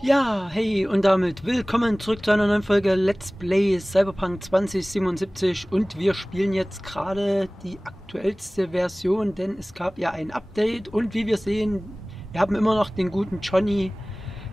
Ja, hey und damit willkommen zurück zu einer neuen Folge Let's Play Cyberpunk 2077 und wir spielen jetzt gerade die aktuellste Version, denn es gab ja ein Update und wie wir sehen, wir haben immer noch den guten Johnny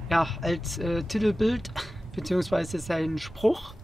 ja, als äh, Titelbild beziehungsweise seinen Spruch,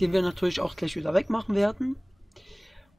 den wir natürlich auch gleich wieder wegmachen werden.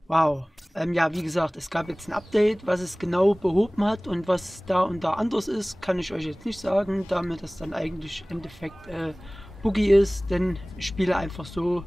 Wow. Ähm, ja, wie gesagt, es gab jetzt ein Update, was es genau behoben hat und was da und da anders ist, kann ich euch jetzt nicht sagen, damit das dann eigentlich im Endeffekt äh, Boogie ist, denn ich spiele einfach so,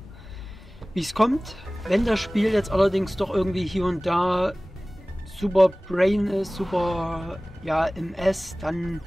wie es kommt. Wenn das Spiel jetzt allerdings doch irgendwie hier und da super Brain ist, super ja, MS, dann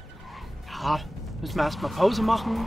ja, müssen wir erstmal Pause machen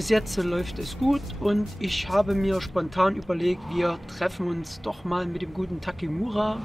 bis jetzt läuft es gut und ich habe mir spontan überlegt, wir treffen uns doch mal mit dem guten Takemura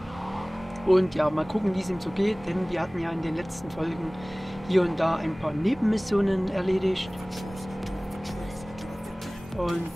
und ja, mal gucken, wie es ihm so geht, denn wir hatten ja in den letzten Folgen hier und da ein paar Nebenmissionen erledigt. Und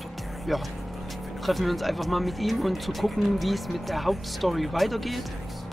ja, treffen wir uns einfach mal mit ihm und zu gucken, wie es mit der Hauptstory weitergeht.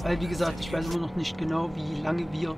Weil wie gesagt, ich weiß immer noch nicht genau, wie lange wir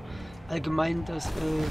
allgemein das äh,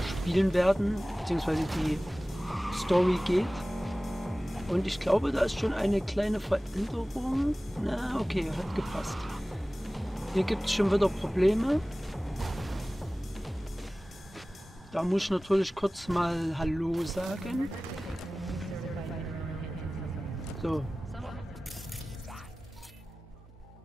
spielen werden, beziehungsweise die Story geht. Und ich glaube, da ist schon eine kleine Veränderung. Na, okay, hat gepasst. Hier gibt es schon wieder Probleme. Da muss ich natürlich kurz mal Hallo sagen. So.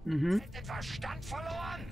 Mhm.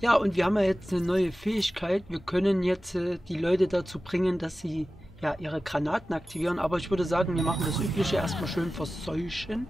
Ja, und wir haben ja jetzt eine neue Fähigkeit. Wir können jetzt äh, die Leute dazu bringen, dass sie ja, ihre Granaten aktivieren. Aber ich würde sagen, wir machen das Übliche erstmal schön verseuchen.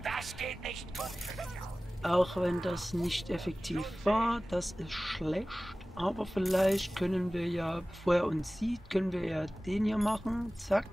Auch wenn das nicht effektiv war, das ist schlecht. Aber vielleicht können wir ja, bevor er uns sieht, können wir ja den hier machen. Zack.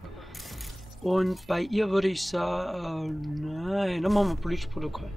Und bei ihr würde ich sagen, nein, dann machen wir Police-Protokoll.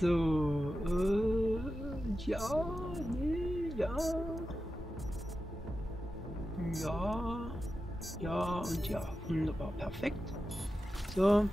So, äh, ja, nee, ja. Ja. Ja und ja. Wunderbar. Perfekt. So.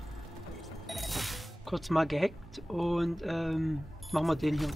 Kurz mal gehackt und ähm, machen wir den hier.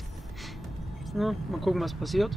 Ja, mal gucken, was passiert.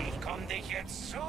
Ich komm dich jetzt suchen.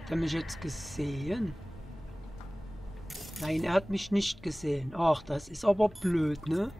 Hat er mich jetzt gesehen? Nein, er hat mich nicht gesehen. Ach, das ist aber blöd, ne?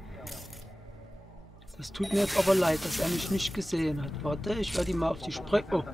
Das tut mir jetzt aber leid, dass er mich nicht gesehen hat. Warte, ich werde ihn mal auf die Spreu... Oh,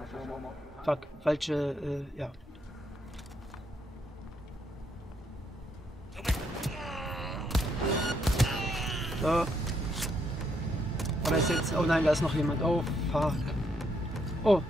fuck, falsche, äh, ja. So. Aber ist jetzt... Oh nein, da ist noch jemand. Oh, fuck. Oh.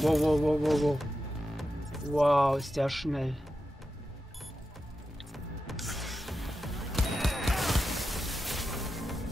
Wow, wow, wow, wow, wow. Wow, ist der schnell.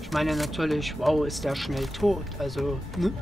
Ich meine natürlich, wow, ist der schnell tot. Also, ne?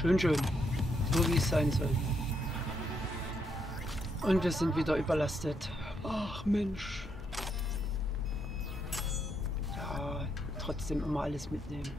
Schön, schön. So wie es sein soll. Und wir sind wieder überlastet. Ach Mensch. Ja, trotzdem immer alles mitnehmen.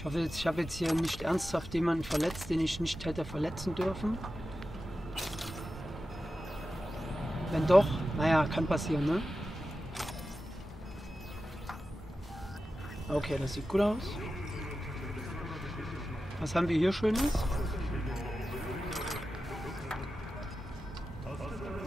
Ich hoffe jetzt, ich habe jetzt hier nicht ernsthaft jemanden verletzt, den ich nicht hätte verletzen dürfen. Wenn doch, naja, kann passieren, ne? Okay, das sieht gut aus. Was haben wir hier Schönes?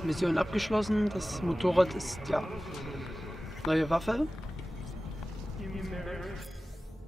Mission abgeschlossen. Das Motorrad ist, ja, neue Waffe.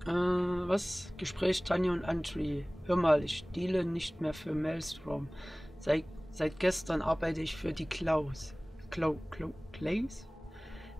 Äh, was? Gespräch Tanja und Antri. Hör mal, ich deale nicht mehr für Maelstrom. Seit, seit gestern arbeite ich für die Klaus. Klau, Klau, Clays?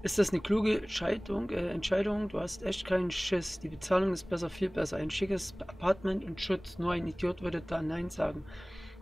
Ist das eine kluge Entscheidung, äh, Entscheidung? Du hast echt keinen Schiss. Die Bezahlung ist besser, viel besser. Ein schickes Apartment und Schutz. Nur ein Idiot würde da Nein sagen.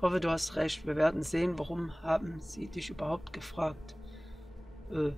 Hoffe, du hast recht. Wir werden sehen, warum haben sie dich überhaupt gefragt. Äh,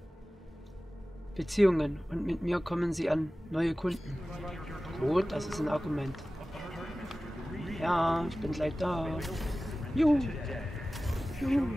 Beziehungen und mit mir kommen sie an neue Kunden. Gut, das ist ein Argument. Ja, ich bin gleich da. Juhu. Juhu.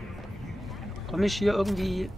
Komme ich hier irgendwie...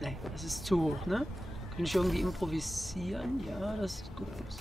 Ne, das ist zu hoch, ne? Kann ich irgendwie improvisieren? Ja, das sieht gut aus.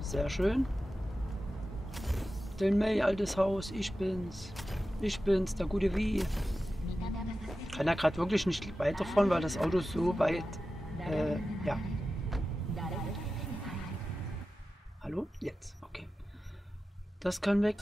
Sehr schön. Del May, altes Haus, ich bin's. Ich bin's, der gute Wie. Kann er gerade wirklich nicht weiterfahren, weil das Auto so weit... Äh, ja. Hallo? Jetzt, okay. Das kann weg.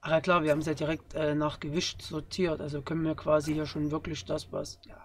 Ach ja klar, wir haben es ja direkt äh, nach Gewicht sortiert. Also können wir quasi hier schon wirklich das, was ja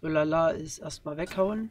so lala ist, erstmal weghauen.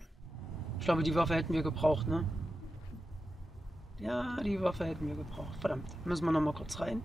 Ich glaube, die Waffe hätten wir gebraucht, ne? Ja, die Waffe hätten wir gebraucht. Verdammt. Müssen wir nochmal kurz rein.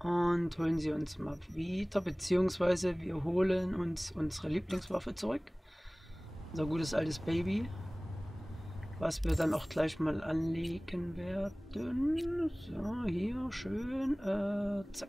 Und holen sie uns mal wieder, beziehungsweise wir holen uns unsere Lieblingswaffe zurück. Unser gutes altes Baby. Was wir dann auch gleich mal anlegen werden. So, hier, schön. Äh, zack.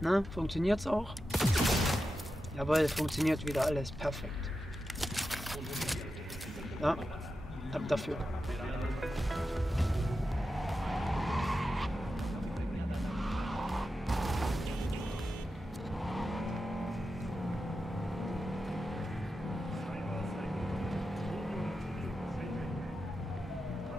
Na, funktioniert's auch? Jawohl, funktioniert wieder alles. Perfekt. Ja, ab dafür.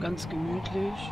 Ganz gemütlich.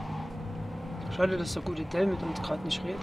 Schade, dass der gute Dell mit uns gerade nicht redet.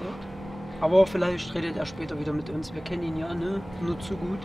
Aber vielleicht redet er später wieder mit uns. Wir kennen ihn ja, ne? Nur zu gut.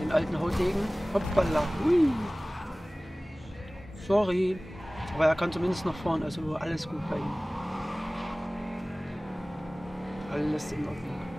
Den alten Hautdegen. Hoppala. Hui. Sorry. Aber er kann zumindest noch fahren, also alles gut bei ihm. Alles in Ordnung.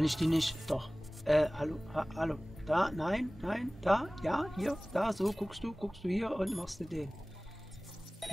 Kann ich die nicht? Doch. Äh, hallo, ha, hallo. Da, nein, nein, da, ja, hier, da, so, guckst du, guckst du hier und machst du den.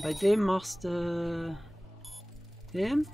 Bei dem machst du den.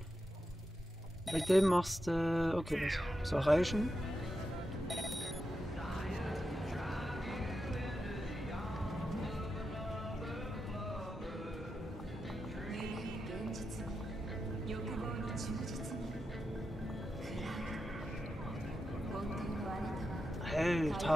Bei dem machst du, okay, das soll reichen.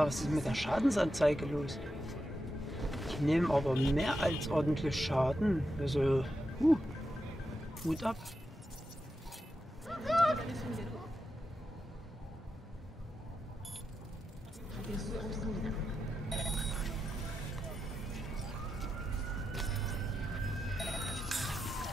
Was ist mit der Schadensanzeige los? Die nehmen aber mehr als ordentlich Schaden. Also, huh, Hut ab.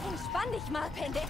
Entspann dich mal, Pendejo.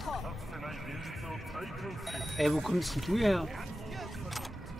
Ey, wo kommst denn du her?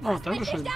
Oh, danke schön.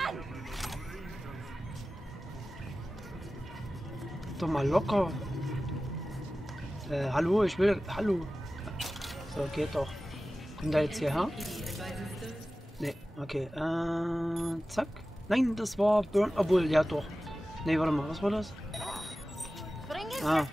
Doch mal locker. Äh, hallo, ich will. Hallo. So, geht doch. Kommt da jetzt hierher? Ne, okay. Äh, zack. Nein, das war Burn. Obwohl, ja doch. Ne, warte mal, was war das? Ah.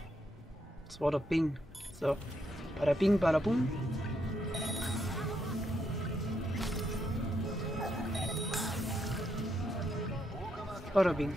Das war der Bing. So. Bada Bing, bada Boom. Bada Bing.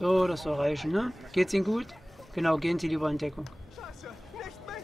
So, das soll reichen, ne? Geht's Ihnen gut? Genau, gehen Sie lieber in Deckung.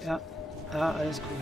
Ja, ja, alles cool.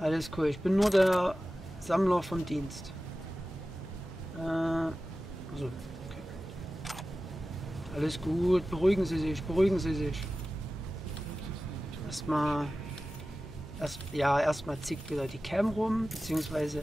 Alles cool. Ich bin nur der Sammler vom Dienst. Äh, also, okay. Alles gut. Beruhigen Sie sich, beruhigen Sie sich. Erstmal, erst, ja, erstmal zickt wieder die Cam rum, beziehungsweise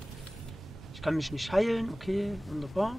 ich kann mich nicht heilen. Okay, wunderbar.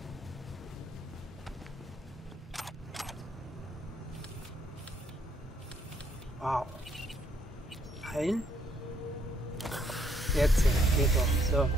Heilen? Jetzt, geht doch. So.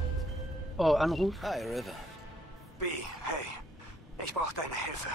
Oh, Anruf. Hi, River. B, hey. Ich brauche deine Hilfe.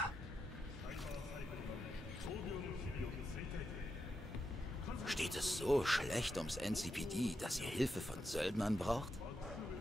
Steht es so schlecht ums NCPD, dass ihr Hilfe von Söldnern braucht?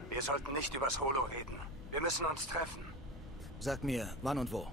Wir sollten nicht übers Holo reden. Wir müssen uns treffen. Sag mir, wann und wo.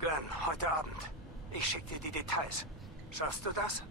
Glenn, heute Abend. Ich schicke dir die Details. Schaffst du das?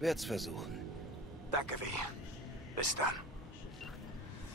Werd's versuchen. Danke, wie. Bis dann.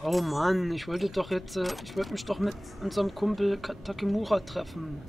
Oh Mann, ich wollte doch jetzt, äh, ich wollte mich doch mit unserem Kumpel Takemura treffen.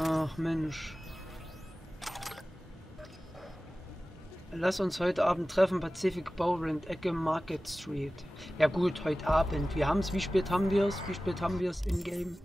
Ach Mensch. Lass uns heute Abend treffen, Pacific Bowrand, Ecke Market Street. Ja gut, heute Abend. Wir haben es, wie spät haben wir es? Wie spät haben wir es in-game?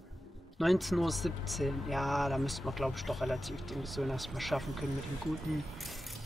19.17 Uhr. Ja, da müssten wir, glaube ich, doch relativ die Mission erstmal schaffen können mit dem guten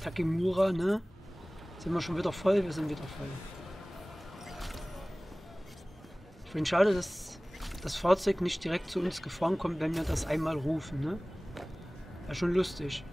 Takemura, ne? Sind wir schon wieder voll? Wir sind wieder voll. Ich finde schade, dass das Fahrzeug nicht direkt zu uns gefahren kommt, wenn wir das einmal rufen, ne? Ja, schon lustig.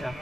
Ja.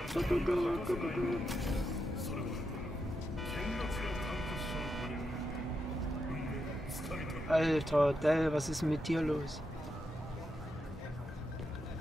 Alter, Dell, was ist mit dir los?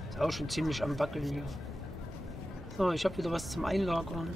Ist auch schon ziemlich am Wackeln hier. So, ich habe wieder was zum Einlagern.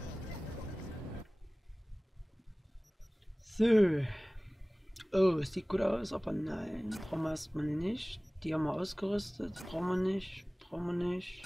So. Oh, sieht gut aus, aber nein, brauchen wir erstmal nicht. Die haben wir ausgerüstet, brauchen wir nicht, brauchen wir nicht.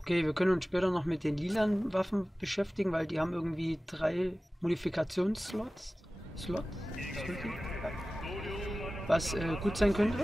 Okay, wir können uns später noch mit den lilanen Waffen beschäftigen, weil die haben irgendwie drei Modifikationsslots. Slot? Slot? Ja. Was äh, gut sein könnte.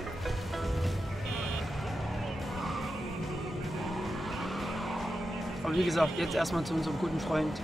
Aber wie gesagt, jetzt erstmal zu unserem guten Freund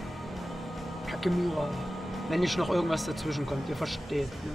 Kakemura. Wenn nicht noch irgendwas dazwischen kommt, ihr versteht. Ne?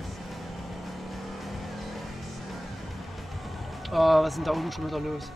Oh, was denn da oben schon wieder los?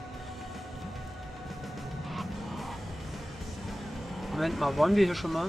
Moment mal, waren wir hier schon mal?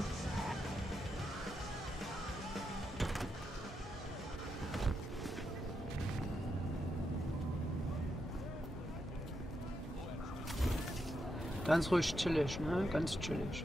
Ganz ruhig chillig, ne? Ganz chillig.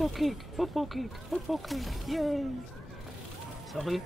Football kick, football kick, football kick, yay! Sorry.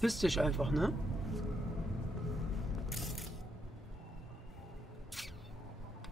Verpiss dich einfach, ne?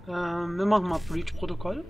Ähm, wir machen mal Breach-Protokoll.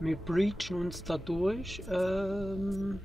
Wir breachen uns da durch. Ähm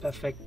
Perfekt.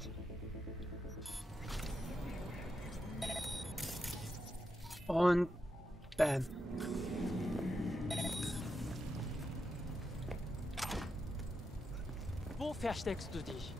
Versteckst du dich?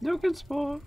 Nirgendwo.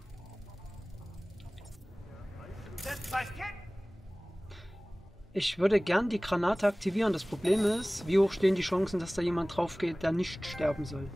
Ich würde gern die Granate aktivieren. Das Problem ist, wie hoch stehen die Chancen, dass da jemand drauf geht, der nicht sterben soll?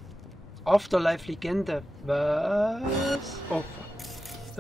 Afterlife-Legende. Was? Oh.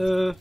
Äh.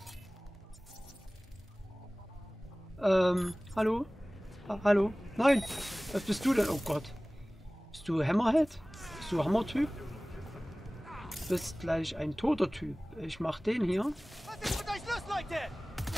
Ähm, hallo? Ah, hallo? Nein! Was bist du denn? Oh Gott. Bist du Hammerhead? Du Hammer-Typ? Bist gleich ein toter Typ. Ich mach den hier. Was ist mit euch los, Leute?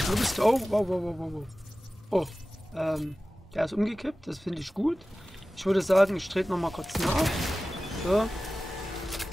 Du bist. Oh, wow, wow, wow, wow, wow. Oh, ähm, der ist umgekippt. Das finde ich gut. Ich würde sagen, ich trete noch mal kurz nach. So.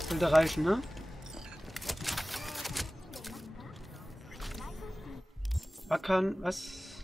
Sollte reichen, ne? Wackern, was?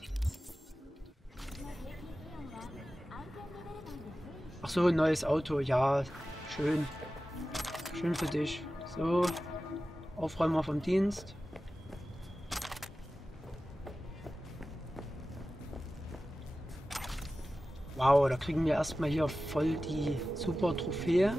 Ach so, ein neues Auto. Ja, schön. Schön für dich. So. Aufräumer vom Dienst. Wow, da kriegen wir erstmal hier voll die super Trophäe.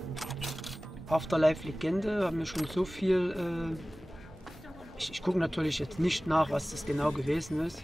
Afterlife Legende haben wir schon so viel. Äh ich ich gucke natürlich jetzt nicht nach, was das genau gewesen ist.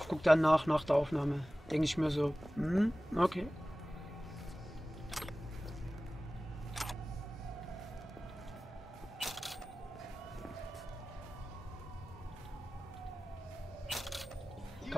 Ich gucke dann nach, nach der Aufnahme. Denke ich mir so, hm, okay.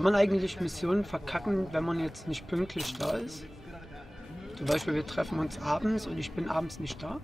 Man eigentlich Missionen verkacken, wenn man jetzt nicht pünktlich da ist? Zum Beispiel, wir treffen uns abends und ich bin abends nicht da.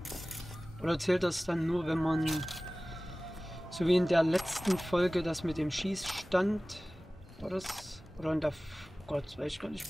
Oder zählt das dann nur, wenn man, so wie in der letzten Folge, das mit dem Schießstand, war das? Oder in der, F- Gott, weiß ich gar nicht.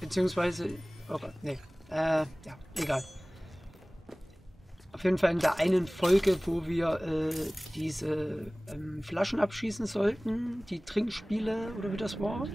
Beziehungsweise, oh Gott, nee, äh, ja, egal. Auf jeden Fall in der einen Folge, wo wir äh, diese ähm, Flaschen abschießen sollten, die Trinkspiele oder wie das war.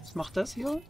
Was macht das hier?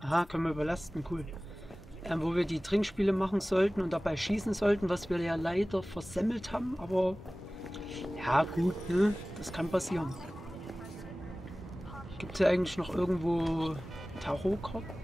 Aha, können wir überlasten, cool. Ähm, wo wir die Trinkspiele machen sollten und dabei schießen sollten, was wir ja leider versemmelt haben, aber ja gut, ne? Das kann passieren. Gibt es hier eigentlich noch irgendwo Tarotkarten?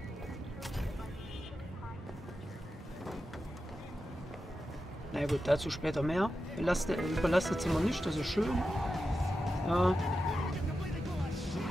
Na gut, dazu später mehr. Belastet, äh, überlastet sind wir nicht, das ist schön. Ja.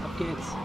Ab geht's.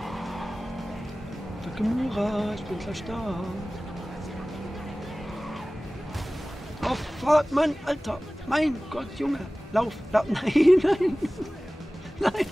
Takemura, ich bin gleich da. Auf Fahrt, Mann, Alter. Mein Gott, Junge. Lauf, lauf. Nein, nein. Nein.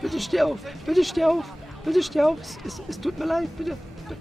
Bitte steh auf. Bitte steh auf. Bitte steh auf. Es, es, es tut mir leid. Bitte.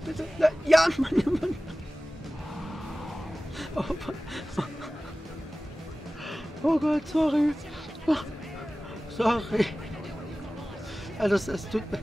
Bitte. bitte. Ja, Mann, Mann. Oh, oh Gott, sorry. Oh, sorry. Also, es, tut mir...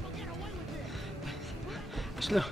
Schlimm.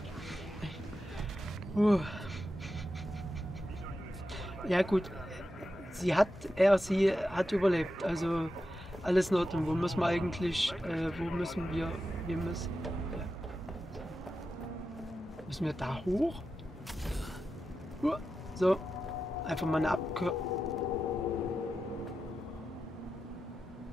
Ja gut, sie hat, er, sie hat überlebt, also alles in Ordnung. Wo müssen wir eigentlich, äh, wo müssen wir, wir müssen, ja. müssen wir da hoch? So, einfach mal eine Abkür...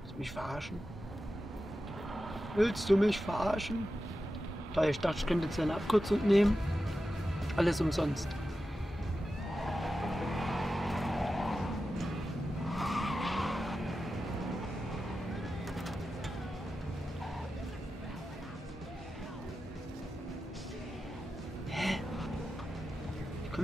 Willst du mich verarschen? Willst du mich verarschen? Da ich dachte, ich könnte jetzt eine Abkürzung nehmen. Alles umsonst.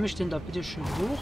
Komme ich denn da bitte schön hoch?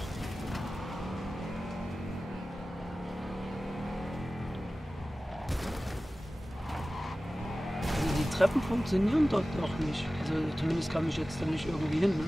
Also die Treppen funktionieren dort doch nicht. Also zumindest kam ich jetzt da nicht irgendwie hin, ne?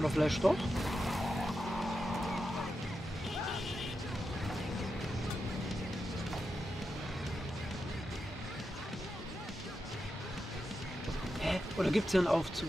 Oder vielleicht doch? Hä? Oder gibt es hier einen Aufzug?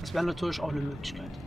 Das wäre natürlich auch eine Möglichkeit.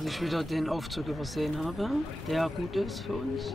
Und ich wieder den Aufzug übersehen habe, der gut ist für uns.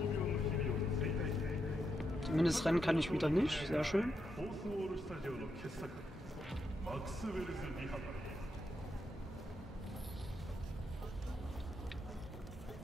Zumindest rennen kann ich wieder nicht. Sehr schön.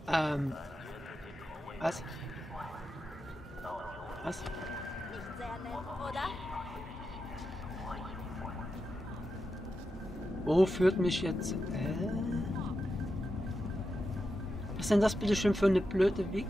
Ähm. Was? Was? Nicht sehr nett, oder? Wo führt mich jetzt... Äh? Was ist denn das bitte schön für eine blöde Weg?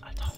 Alter.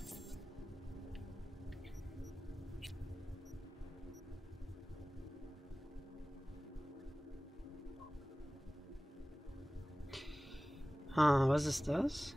Ah, was ist das?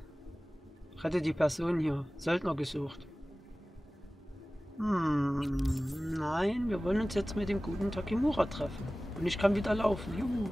Rette die Person hier. Söldner gesucht. Hm, nein, wir wollen uns jetzt mit dem guten Takimura treffen. Und ich kann wieder laufen. Juhu.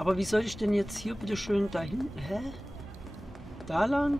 Aber wie soll ich denn jetzt hier bitte schön dahin? Hä? Da lang?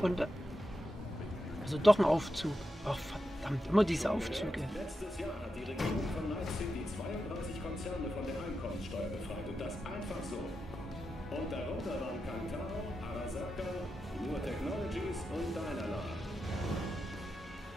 Und da... Also doch ein Aufzug. Ach verdammt, immer diese Aufzüge. Letztes Jahr hat die Regierung von Night City 32 Konzerne von der Einkommenssteuer befreit und das einfach so. Und darunter waren Kantaro, Arasaka, Nur Technologies und Dynalar.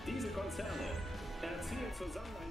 Diese Konzerne erzielen zusammen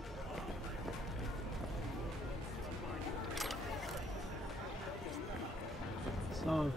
So.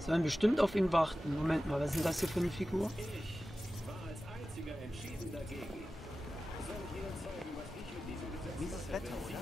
Sollen bestimmt auf ihn warten. Moment mal, was ist denn das hier für eine Figur? Ich war als einziger entschieden dagegen. Soll ich Ihnen zeigen, was ich mit diesem Gesetz Mieses Wetter, oder?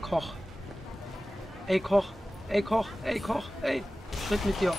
Koch. Ey, Koch. Ey, Koch. Ey, Koch. Ey. Schritt mit dir.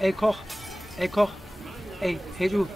Ey, Koch. Ey, Koch. Ey, hey du.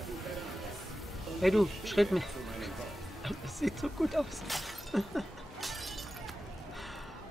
Hey du, Schritt mit. Sieht so gut aus.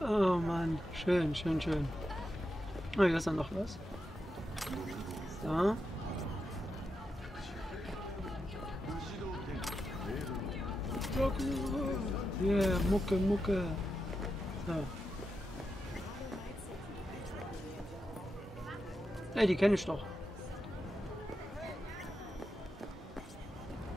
oh Mann. Schön, schön, schön. Oh, hier ist dann noch was. So. Yeah, Mucke, Mucke. So. Ey, die kenne ich doch.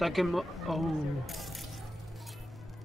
Danke, Oh.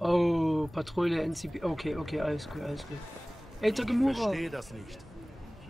Oh, Patrouille NCP. Okay, okay, alles gut, alles gut. Ey, Ich Tagemura. verstehe das nicht.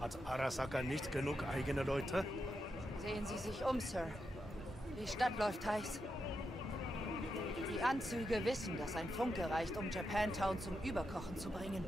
Hat Arasaka nicht genug eigene Leute? Sehen Sie sich um, Sir. Die Stadt läuft heiß. Die Anzüge wissen, dass ein Funke reicht, um Japantown zum Überkochen zu bringen.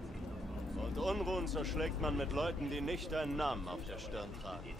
Und Unruhen zerschlägt man mit Leuten, die nicht deinen Namen auf der Stirn tragen.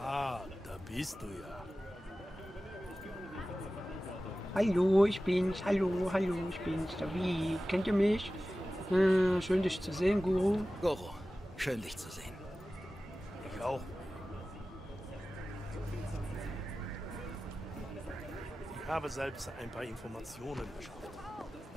Ah, da bist du ja. Hallo, ich bin's. Hallo, hallo, ich bin's. Wie. Kennt ihr mich? Äh, schön dich zu sehen, Guru. Goro, schön dich zu sehen. Ich auch. Ich habe selbst ein paar Informationen beschafft.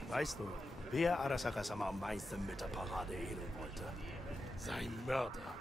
Weißt du, wer Arasaka-sama am meisten mit der Parade ehren wollte? Sein Mörder.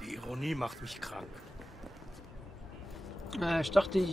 Die Ironie macht mich krank. Äh, ich dachte,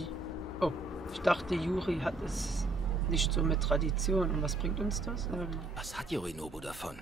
oh, ich dachte, Juri hat es nicht so mit Tradition. Und was bringt uns das? Ähm, Was hat Yorinobu davon?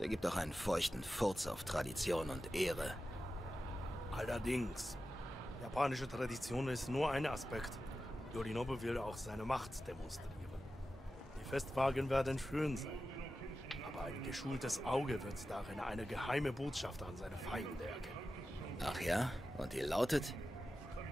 Der gibt doch einen feuchten Furz auf Tradition und Ehre. Allerdings, japanische Tradition ist nur ein Aspekt. Yorinobu will auch seine Macht demonstrieren. Die Festwagen werden schön sein. Aber ein geschultes Auge wird darin eine geheime Botschaft an seine Feinde erkennen. Ach ja? Und die lautet?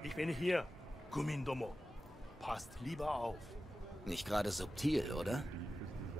Ich bin hier, Gumindomo. Passt lieber auf. Nicht gerade subtil, oder?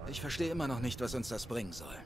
Ich verstehe immer noch nicht, was uns das bringen soll.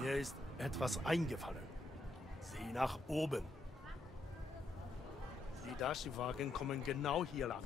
Mir ist etwas eingefallen. Sieh nach oben. Die Dashi-Wagen kommen genau hier lang.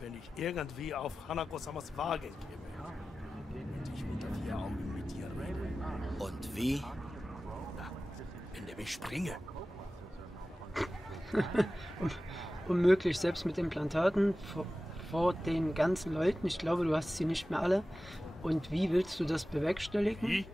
Wenn ich irgendwie auf Hanako-samas Wagen käme und ich unter vier Augen mit dir rede, Und wie? na, indem ich springe. unmöglich, selbst mit Implantaten vor, vor den ganzen Leuten. Ich glaube, du hast sie nicht mehr alle. Und wie willst du das bewerkstelligen? Wie?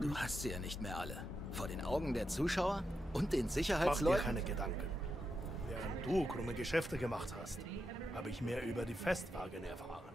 Du hast sie ja nicht mehr alle. Vor den Augen der Zuschauer und den Mach dir Sicherheitsleuten? keine Gedanken. Während du krumme Geschäfte gemacht hast, habe ich mehr über die Festwagen erfahren.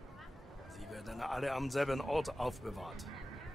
Sie werden alle am selben Ort aufbewahrt.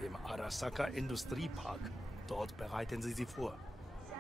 Im Arasaka Industriepark. Dort bereiten sie sie vor.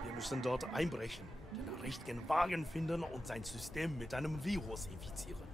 Wir müssen dort einbrechen, den richtigen Wagen finden und sein System mit einem Virus infizieren.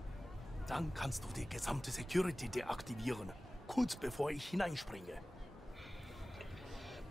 Dann kannst du die gesamte Security deaktivieren, kurz bevor ich hineinspringe.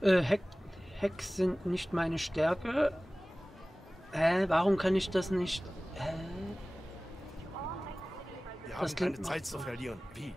Äh, Hack, Hacks sind nicht meine Stärke. Hä, warum kann ich das nicht? Hä? Wir Das haben keine Zeit zu verlieren. Wie?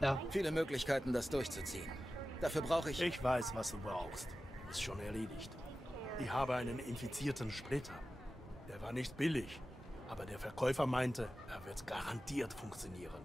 Ja, Viele Möglichkeiten, das durchzuziehen. Dafür brauche ich... Ich weiß, was du brauchst. Ist schon erledigt. Ich habe einen infizierten Splitter. Der war nicht billig, aber der Verkäufer meinte, er wird garantiert funktionieren.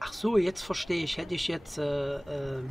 Ach so, jetzt verstehe ich. Hätte ich jetzt äh, äh,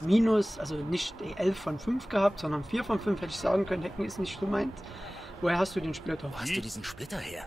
Minus, also nicht 11 von 5 gehabt, sondern 4 von 5, hätte ich sagen können, Hacken ist nicht so meint. Woher hast du den Splitter? Wo hast du diesen Splitter her?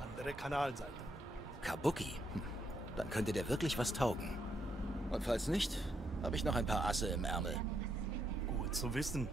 Andere Kanalseite. Kabuki? Hm. Dann könnte der wirklich was taugen. Und falls nicht, habe ich noch ein paar Asse im Ärmel. Gut zu wissen.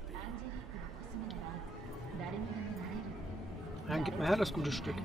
Dann gib mal her das gute Stück.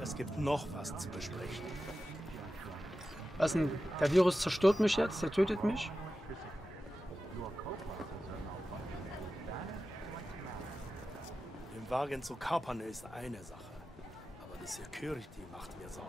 Es gibt noch was zu besprechen. Was denn? Der Virus zerstört mich jetzt, der tötet mich. Den Wagen zu kapern ist eine Sache. Aber die Security macht mir Sorgen.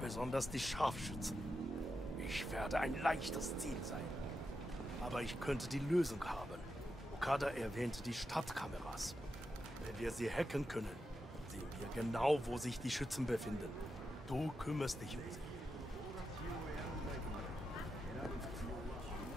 Besonders die Scharfschützen. Ich werde ein leichtes Ziel sein. Aber ich könnte die Lösung haben. Okada erwähnte die Stadtkameras. Wenn wir sie hacken können, sehen wir genau, wo sich die Schützen befinden. Du kümmerst dich um sie.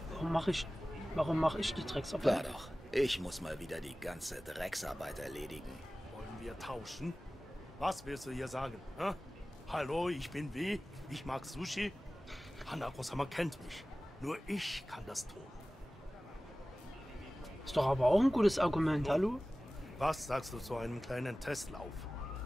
Warum mache ich, warum mache ich die Drecksarbeit? doch. Ich muss mal wieder die ganze Drecksarbeit erledigen. Wollen wir tauschen? Was willst du hier sagen? Hä? Hallo, ich bin W. Ich mag Sushi. Hanako-sama kennt mich. Nur ich kann das tun. Ist doch aber auch ein gutes Argument, hallo? Was sagst du zu einem kleinen Testlauf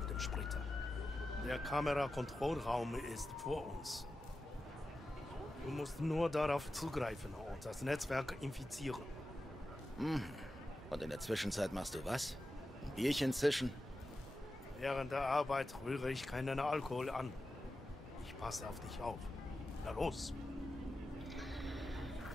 mit dem Splitter? Der Kamerakontrollraum ist vor uns. Du musst nur darauf zugreifen und das Netzwerk infizieren. Hm. Und in der Zwischenzeit machst du was? Ein Bierchen zischen? Während der Arbeit rühre ich keinen Alkohol an. Ich passe auf dich auf. Na los.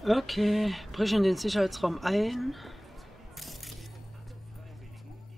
Okay, brich in den Sicherheitsraum ein.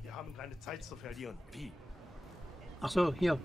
Wir haben keine Zeit zu verlieren. Wie? Ach so, hier.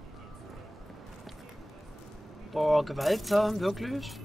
Boah, gewaltsam, wirklich?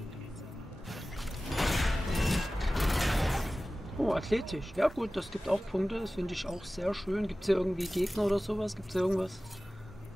Oh, athletisch. Ja gut, das gibt auch Punkte. Das finde ich auch sehr schön. Gibt es hier irgendwie Gegner oder sowas? Gibt es hier irgendwas,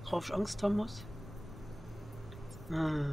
worauf ich Angst haben muss? Ah.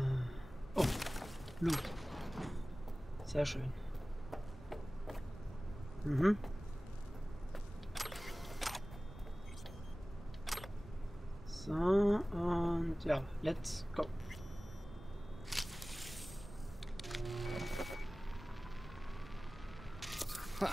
Oh, Blut. Sehr schön. Mhm. So, und ja, let's go. Ha,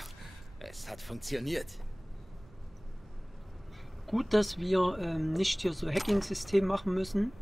es hat funktioniert. Gut, dass wir ähm, nicht hier so Hacking-System machen müssen,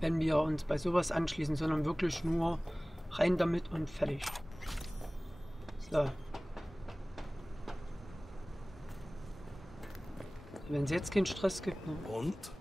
wenn wir uns bei sowas anschließen, sondern wirklich nur rein damit und fertig. So. Wenn es jetzt keinen Stress gibt. Ne? Und?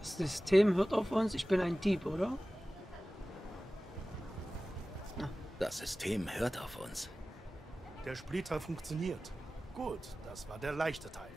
Das System hört auf uns. Ich bin ein Dieb, oder? Das System hört auf uns. Der Splitter funktioniert. Gut, das war der leichte Teil.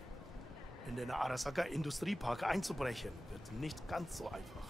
In den Arasaka Industriepark einzubrechen, wird nicht ganz so einfach.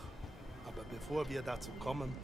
Aber bevor wir dazu kommen,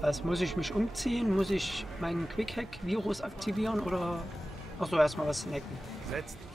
Was muss ich mich umziehen? Muss ich meinen Quick-Hack-Virus aktivieren oder... Achso, erstmal was snacken. setz dich.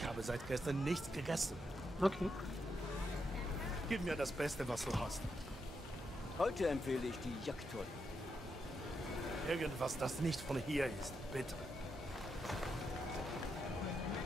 Ich habe seit gestern nichts gegessen. Okay. Gib mir das Beste, was du hast. Heute empfehle ich die Jagdtoll. Irgendwas, das nicht von hier ist, bitte.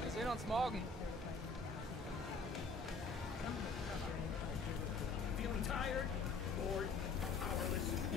Wir sehen uns morgen.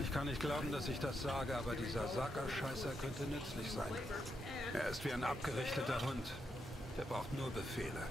Ich kann nicht glauben, dass ich das sage, aber dieser Saka-Scheißer könnte nützlich sein. Er ist wie ein abgerichteter Hund. Der braucht nur Befehle.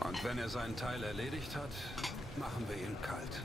Und wenn er seinen Teil erledigt hat, machen wir ihn kalt.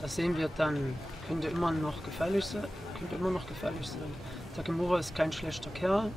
Das sehen wir dann. Könnte immer noch gefährlich sein. Könnte immer noch gefährlich sein. Takemura ist kein schlechter Kerl.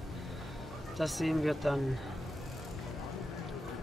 Das sehen wir dann.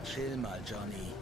Chill mal, Johnny.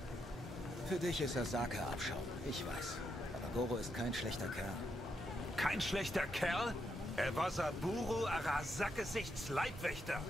Für dich ist er Saka Abschaum, ich weiß. Aber Goro ist kein schlechter Kerl. Kein schlechter Kerl? Er war Saburo Arasakesichts Leibwächter.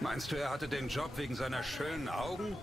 Meinst du, er hatte den Job wegen seiner schönen Augen?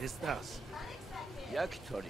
Ist das? Jagdtoll.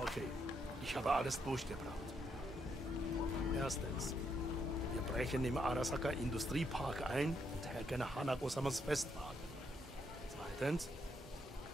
Okay, ich habe alles durchgebracht. Erstens, wir brechen im Arasaka Industriepark ein und hacken Hanako-samas Festwagen. Zweitens,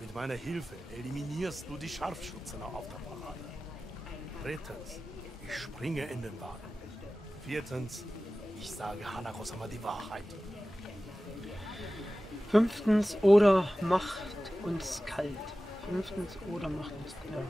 mit meiner Hilfe eliminierst du die Scharfschützen auf der Parade. Drittens, ich springe in den Wagen. Viertens, ich sage Hanako-sama die Wahrheit. Fünftens, oder macht uns kalt. Fünftens, oder macht uns kalt.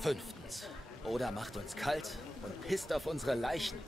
Fünftens. Oda macht uns kalt und pisst auf unsere Leichen.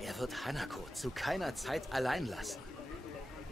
Er wird Hanako zu keiner Zeit allein lassen.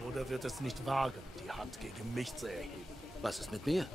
Oder wird es nicht wagen, die Hand gegen mich zu erheben? Was ist mit mir?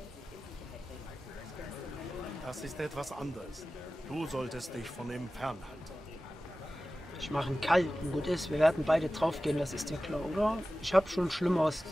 Das ist etwas anderes. Du solltest dich von ihm fernhalten. Ich mache einen kalten. Gut ist, wir werden beide draufgehen, das ist dir klar, oder? Ich habe schon Schlimmeres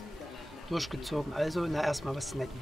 durchgezogen. Also, na, erstmal was snacken.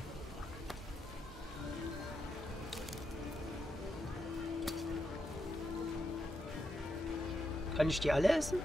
Kann ich die alle essen?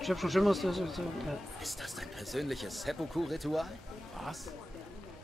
Ich habe schon Schlimmeres durchgezogen. Ja. Ist das dein persönliches Seppuku-Ritual? Was?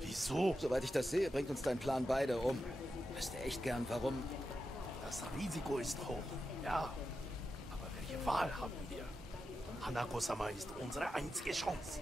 Wieso? Soweit ich das sehe, bringt uns dein Plan beide um. Wüsste echt gern, warum. Das Risiko ist hoch. Ja. Aber welche Wahl haben wir? Hanako-sama ist unsere einzige Chance.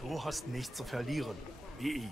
Du hast nichts zu verlieren, wie ich.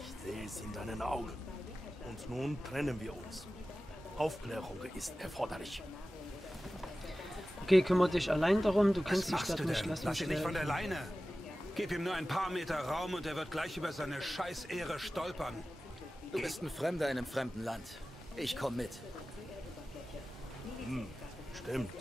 Ich sehe es in deinen Augen. Und nun trennen wir uns. Aufklärung ist erforderlich. Okay, kümmere dich allein darum. Du kennst die machst Stadt nicht. Lass Lass mich ihn nicht von der. Leine. Gib ihm nur ein paar Meter Raum und er wird gleich über seine Scheißehre stolpern. Du bist ein Fremder in einem fremden Land. Ich komme mit. Hm, stimmt.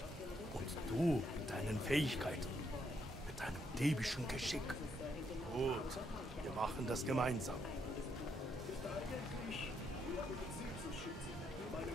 Und du mit deinen Fähigkeiten. Mit deinem diebischen Geschick. Gut, wir machen das gemeinsam.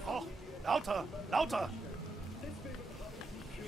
Hoch, lauter, lauter!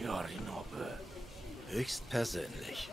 Yorinobu. Höchstpersönlich.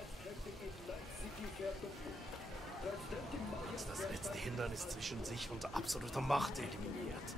Jetzt das letzte Hindernis zwischen sich und absoluter Macht eliminiert.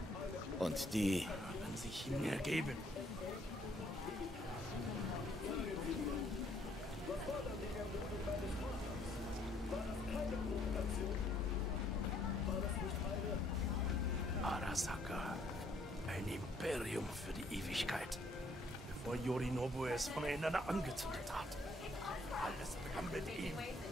Und die Wenn sich ihm ergeben.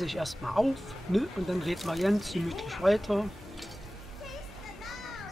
Esse ich erstmal auf, ne? Und dann reden wir ganz gemütlich weiter.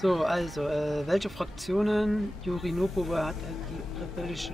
So, also, äh, welche Fraktionen Yorinobu hat äh, die rebellische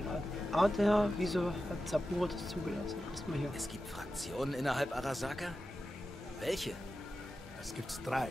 Art her? Wieso hat Saburo das zugelassen? Erstmal hier. Es gibt Fraktionen innerhalb Arasaka? Welche? Es gibt drei.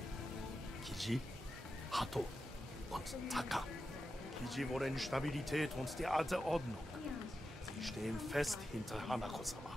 Kiji, Hato und Taka. Kiji wollen Stabilität und die alte Ordnung. Sie stehen fest hinter Hanako-sama.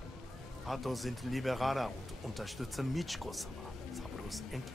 Hato sind Liberaler und unterstützen Michiko-sama, Saburos Enkel.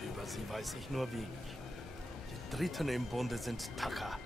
Über sie weiß ich nur wenig. Die Dritten im Bunde sind Taka,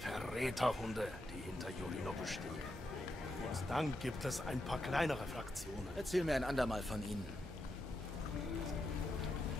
Verräterhunde, die hinter Yorinobu stehen. Und dann gibt es ein paar kleinere Fraktionen. Erzähl mir ein andermal von ihnen.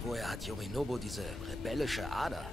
Woher hat Yorinobu diese rebellische Ader?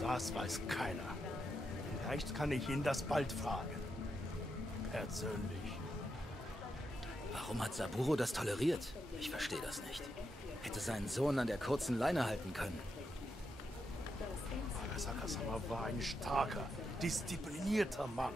Das weiß keiner. Vielleicht kann ich ihn das bald fragen. Persönlich. Warum hat Saburo das toleriert? Ich verstehe das nicht. Hätte seinen Sohn an der kurzen Leine halten können. Arasaka-sama war ein starker, disziplinierter Mann.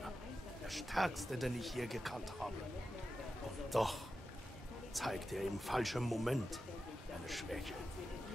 Der stärkste, den ich je gekannt habe. Und doch zeigte er im falschen Moment eine Schwäche.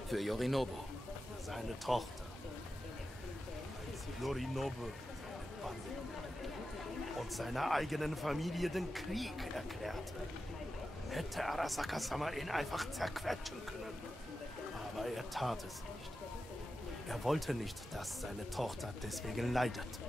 Für Yorinobu. Seine Tochter. Als Yorinobu und seiner eigenen Familie den Krieg erklärte, hätte Arasaka-sama ihn einfach zerquetschen können. Aber er tat es nicht. Er wollte nicht, dass seine Tochter deswegen leidet.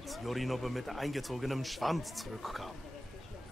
Als Yorinobu mit eingezogenem Schwanz zurückkam,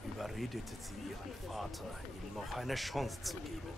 überredete sie ihren Vater, ihm noch eine Chance zu geben.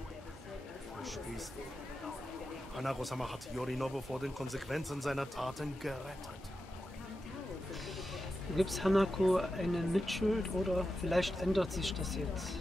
Verstehst du? Hanako-sama hat Yorinobu vor den Konsequenzen seiner Taten gerettet. Gibt es Hanako eine Mitschuld oder vielleicht ändert sich das jetzt?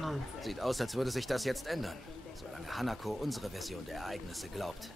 Ah, Sieht aus, als würde sich das jetzt ändern. Solange Hanako unsere Version der Ereignisse glaubt.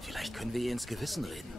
Vielleicht können wir ihr ins Gewissen reden.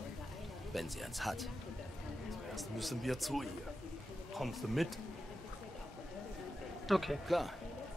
Wenn sie eins hat. Zuerst müssen wir zu ihr. Kommst du mit? okay. Klar.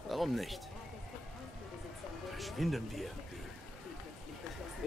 Warum nicht? Verschwinden wir.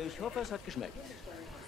Ich hoffe, es hat geschmeckt.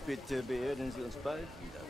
Bitte beerdigen Sie uns bald wieder.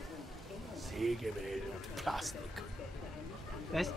Sägemehl und Plastik. Was?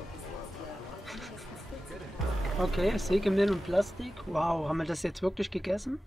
Okay, Sägemehl und Plastik. Wow, haben wir das jetzt wirklich gegessen?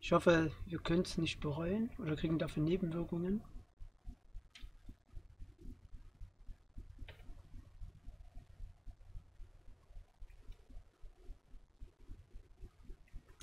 Ich hoffe, wir können es nicht bereuen oder kriegen dafür Nebenwirkungen.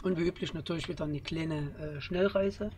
Und wie üblich natürlich wieder eine kleine äh, Schnellreise.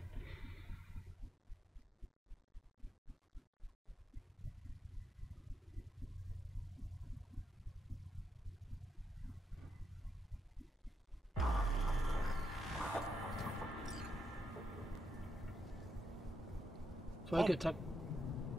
Folgetag.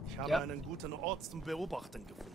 Ich habe Ja. einen guten Ort zum Beobachten gefunden.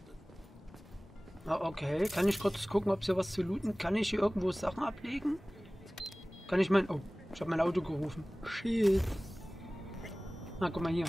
Ah, okay. Kann ich kurz gucken, ob es hier was zu looten? Kann ich hier irgendwo Sachen ablegen? Kann ich mein... Oh, ich habe mein Auto gerufen. Shit. Na, guck mal hier.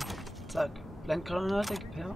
Zack. Blendgranate, gib her.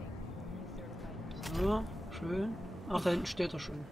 So, schön. Ach, da hinten steht er schon.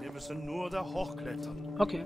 Wir müssen nur da hochklettern. Okay.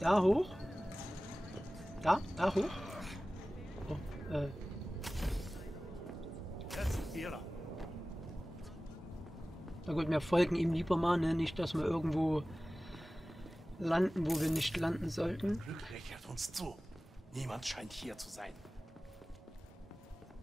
Da hoch. Da, da hoch. Oh, äh. Na gut, wir folgen ihm lieber mal, ne? Nicht, dass wir irgendwo landen, wo wir nicht landen sollten. Glück lächelt uns zu. Niemand scheint hier zu sein.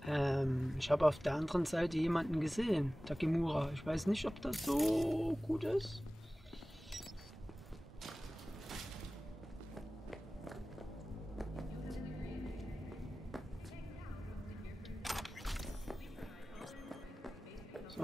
Ähm, ich habe auf der anderen Seite jemanden gesehen, Takemura. Ich weiß nicht, ob das so gut ist.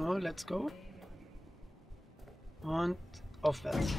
So, let's go. Und aufwärts.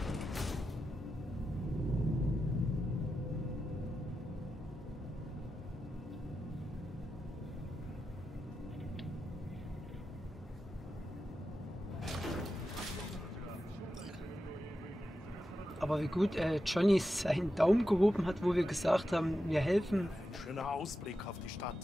Aber wie gut äh, Johnny seinen Daumen gehoben hat, wo wir gesagt haben, wir helfen. Ein schöner Ausblick auf die Stadt.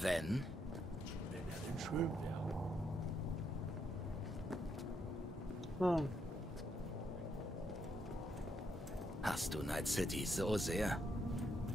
Wenn? Wenn er denn schön wäre. Oh. Hast du Night City so sehr?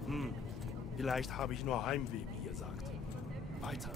Hm, vielleicht habe ich nur Heimweh, wie ihr sagt. Weiter.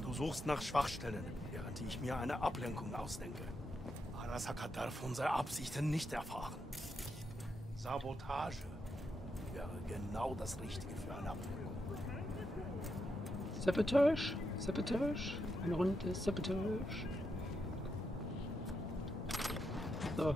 Du suchst nach Schwachstellen, während ich mir eine Ablenkung ausdenke. Arasaka darf unsere Absichten nicht erfahren. Sabotage wäre genau das Richtige für eine Ablenkung. Sabotage? Sabotage? Eine Runde Sabotage. So,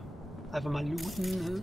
einfach mal looten. Ne?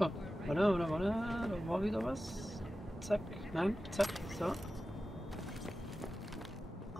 Oh, warte, warte, warte, da war wieder was. Zack, nein, zack, so.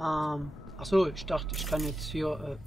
Ähm, ach so, ich dachte, ich kann jetzt hier.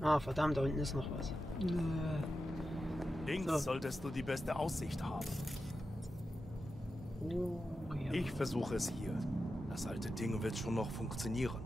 Äh ah, verdammt, da unten ist noch was. Äh, Links So. solltest du die beste Aussicht haben. oh, ja. Ich versuche es hier. Das alte Ding wird schon noch funktionieren.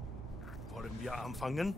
Wollen wir anfangen?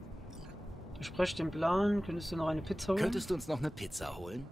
Besprecht den Plan. Könntest du noch eine Pizza holen? Könntest du uns noch eine Pizza holen?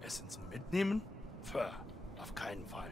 Essen zum Mitnehmen? Pfö, auf keinen Fall.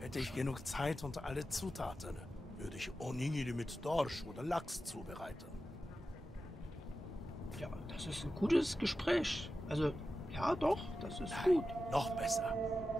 Hätte ich genug Zeit und alle Zutaten, würde ich Onigiri mit Dorsch oder Lachs zubereiten. Ja, das ist ein gutes Gespräch. Also, ja, doch, das ist gut. Noch besser.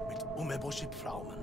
Mit Umeboshi-Pflaumen.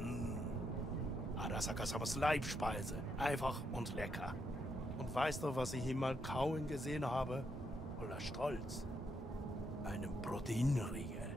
Mm. Arasaka-samas Leibspeise. Einfach und lecker. Und weißt du, was ich ihn mal kauen gesehen habe? Voller Stolz. Einen Proteinriegel.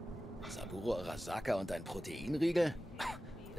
Saburo Arasaka und ein Proteinriegel?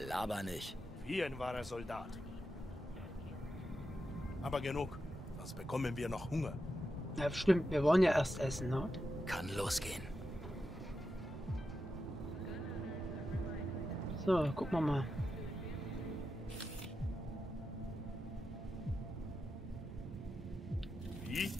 Laber nicht. Wie ein wahrer Soldat. Aber genug. Sonst bekommen wir noch Hunger. Ja, stimmt, wir wollen ja erst essen, ne? Kann losgehen. So, gucken wir mal. Wie?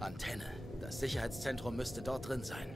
Antenne. Das Sicherheitszentrum müsste dort drin sein.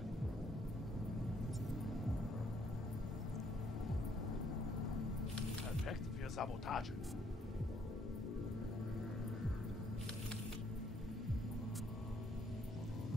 Perfekt für Sabotage.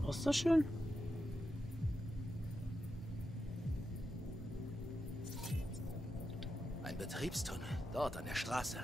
Ist das schön? Ein Betriebstunnel. Dort an der Straße.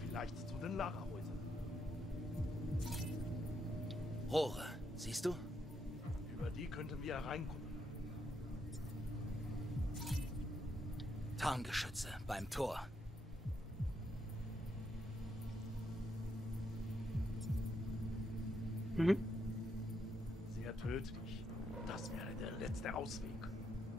Vielleicht zu den Lagerhäusern. Rohre. Siehst du? Über die könnten wir reinkommen. Tarngeschütze beim Tor.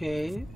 Okay.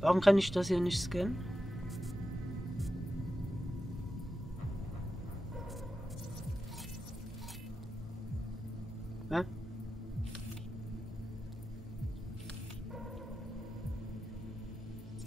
Warum kann ich das hier nicht scannen? Hä?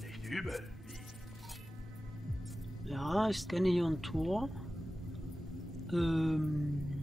Nicht übel. Ja, ich scanne hier ein Tor. Ähm,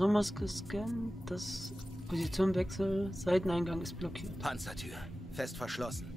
es gescannt. Das Positionwechsel, Seiteneingang ist blockiert. Panzertür. Fest verschlossen.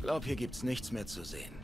Glaub, hier gibt's nichts mehr zu sehen.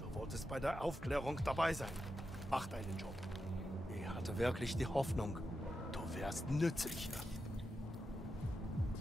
Du wolltest bei der Aufklärung dabei sein. Mach deinen Job. Ich hatte wirklich die Hoffnung, du wärst nützlicher.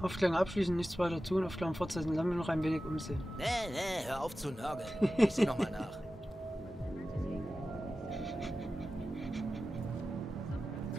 Aufklärung abschließen, nichts weiter tun, Aufklärung fortsetzen, dann wir noch ein wenig umsehen. Nee, nee, hör auf zu nörgeln. Ich seh nochmal nach.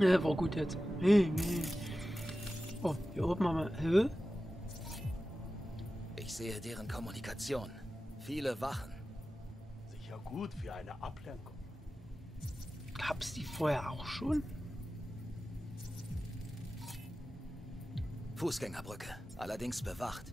Ja, war gut jetzt. Hey, hey. Oh, hier oben haben wir... Hä? Ich sehe deren Kommunikation. Viele Wachen. Sicher gut für eine Ablenkung. Gab's die vorher auch schon? Fußgängerbrücke, allerdings bewacht.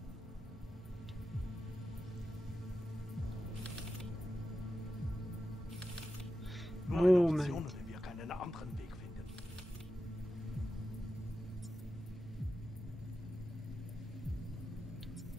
Moment. Wenn wir keinen anderen Weg finden.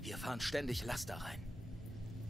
Wir fahren ständig Laster rein.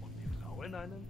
Und wir klauen einen?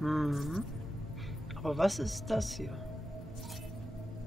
Mhm. Aber was ist das hier?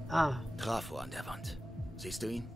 Ah, Trafo an der Wand. Siehst du ihn?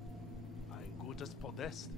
Ein gutes Podest.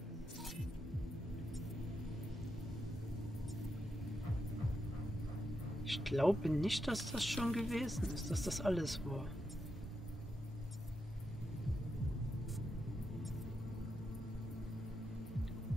ich glaube nicht, dass das schon gewesen ist, dass das alles war.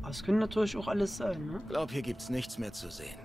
Aber es können natürlich auch alles sein, ne? Glaub, hier gibt's nichts mehr zu sehen.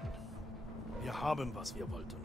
Wir haben, was wir wollten.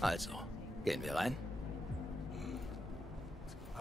Also, gehen wir rein?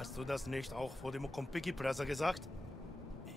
Hast du das nicht auch vor dem Kompiki-Presser gesagt?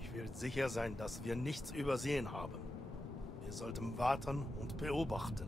Ich will sicher sein, dass wir nichts übersehen haben. Wir sollten warten und beobachten.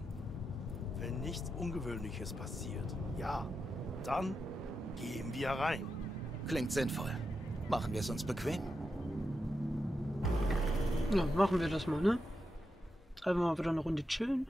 Wenn nichts Ungewöhnliches passiert, ja, dann gehen wir rein. Klingt sinnvoll. Machen wir es uns bequem. Ja, machen wir das mal, ne? Treiben wir mal wieder eine Runde chillen.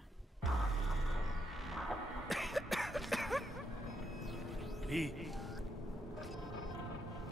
Wie?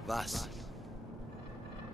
Was?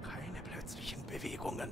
Keine plötzlichen Bewegungen.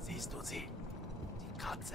Siehst du sie? Die Katze.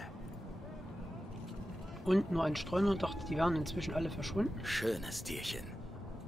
Und nur ein Streuner und dachte, die wären inzwischen alle verschwunden. Schönes Tierchen.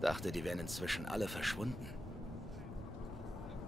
Dachte, die wären inzwischen alle verschwunden.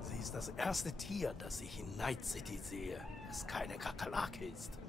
Sie ist das erste Tier, das ich in Night City sehe, das keine Kakerlake ist.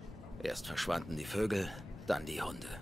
Erst verschwanden die Vögel, dann die Hunde.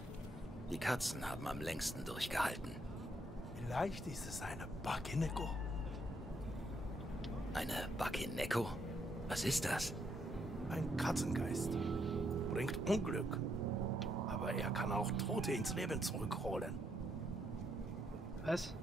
Die Katzen haben am längsten durchgehalten. Vielleicht ist es eine Bakineko. Eine Bakineko? Was ist das? Ein Katzengeist. Bringt Unglück. Aber er kann auch Tote ins Leben zurückholen. Was?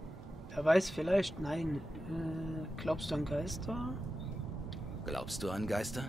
Wer weiß vielleicht? Nein. Äh, glaubst du an Geister? Glaubst du an Geister?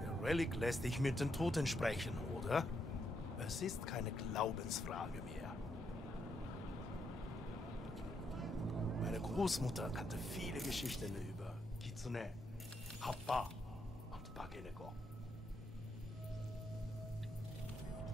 Der Relic lässt dich mit den Toten sprechen, oder? Es ist keine Glaubensfrage mehr. Meine Großmutter kannte viele Geschichten über Kitsune, Happa und Bakeneko.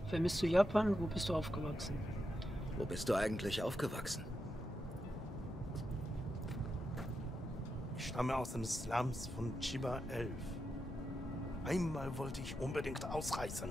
Vermisst du Japan? Wo bist du aufgewachsen? Wo bist du eigentlich aufgewachsen? Ich stamme aus den Slums von Chiba 11. Einmal wollte ich unbedingt ausreißen.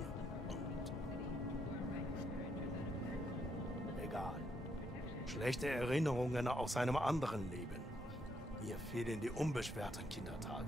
Schlechte Erinnerungen aus einem anderen Leben. Mir fehlen die unbeschwerten Kindertage.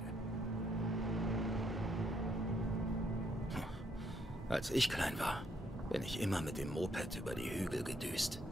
Als ich klein war, bin ich immer mit dem Moped über die Hügel gedüst.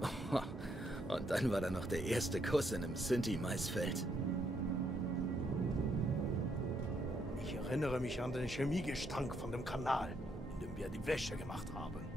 Und dann war da noch der erste Kuss in einem Sinti-Maisfeld. Ich erinnere mich an den Chemiegestank von dem Kanal, in dem wir die Wäsche gemacht haben.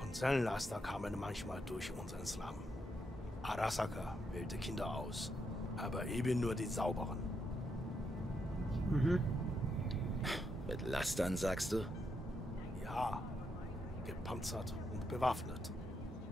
Konzernlaster kamen manchmal durch unseren Slum. Arasaka wählte Kinder aus, aber eben nur die sauberen. Mhm. Mit Lastern, sagst du? Ja, gepanzert und bewaffnet.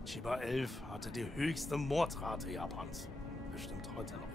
Chiba 11 hatte die höchste Mordrate Japans. Bestimmt heute noch.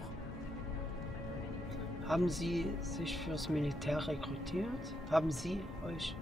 Haben Sie sich fürs Militär rekrutiert? Haben Sie euch...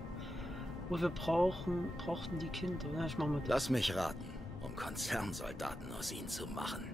Wo wir brauchen, brauchten die Kinder. Na, ich mach mal das. Lass mich raten, um Konzernsoldaten aus ihnen zu machen.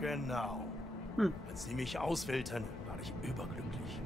Genau. Hm. Als sie mich auswählten, war ich überglücklich.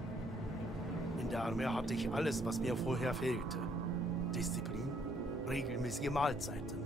In der Armee hatte ich alles, was mir vorher fehlte. Disziplin, regelmäßige Mahlzeiten.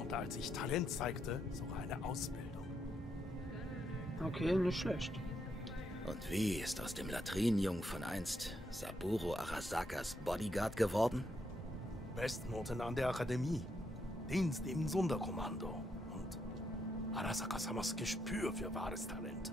Und als ich Talent zeigte, sogar eine Ausbildung. Okay, nicht schlecht. Und wie ist aus dem Latrinenjungen von einst Saburo Arasakas Bodyguard geworden? Bestnoten an der Akademie. Dienst im Sonderkommando. Und Arasaka-samas Gespür für wahres Talent.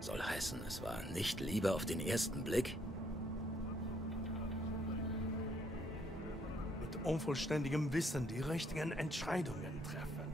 Soll heißen, es war nicht Liebe auf den ersten Blick? Mit unvollständigem Wissen die richtigen Entscheidungen treffen.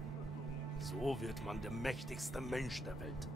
So wird man der mächtigste Mensch der Welt.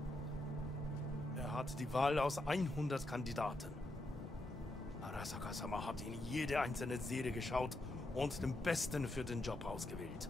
Er hat die Wahl aus 100 Kandidaten. Arasaka-sama hat in jede einzelne Serie geschaut und den Besten für den Job ausgewählt.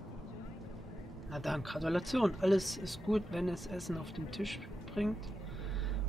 Na dann, Gratulation. Alles ist gut, wenn es Essen auf den Tisch bringt.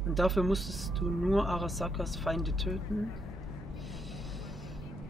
Und dafür musstest du nur Arasakas Feinde töten.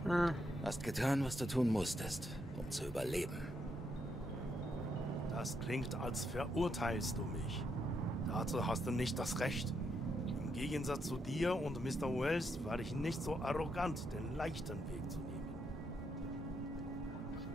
Ah. Hast getan, was du tun musstest, um zu überleben. Das klingt, als verurteilst du mich. Dazu hast du nicht das Recht. Im Gegensatz zu dir und Mr. Wells war ich nicht so arrogant, den leichten Weg zu nehmen.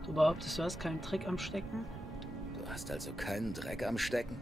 Du behauptest, du hast keinen Dreck am Stecken? Du hast also keinen Dreck am Stecken?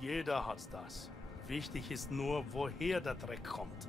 Jeder hat das. Wichtig ist nur, woher der Dreck kommt.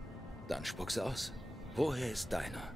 Dann spuck's aus. Woher ist deiner?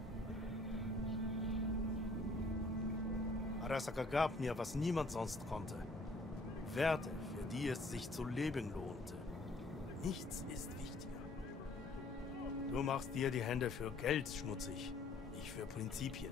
Arasaka gab mir, was niemand sonst konnte. Werte, für die es sich zu leben lohnte. Nichts ist wichtiger. Du machst dir die Hände für Geld schmutzig, ich für Prinzipien.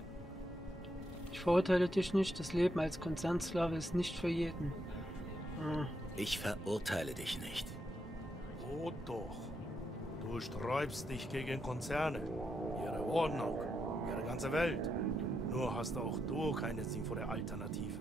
Ich verurteile dich nicht, das Leben als Konzernsklave ist nicht für jeden. Hm. Ich verurteile dich nicht. Oh doch. Du sträubst dich gegen Konzerne, ihre Ordnung, ihre ganze Welt. Nur hast auch du keine sinnvolle Alternative.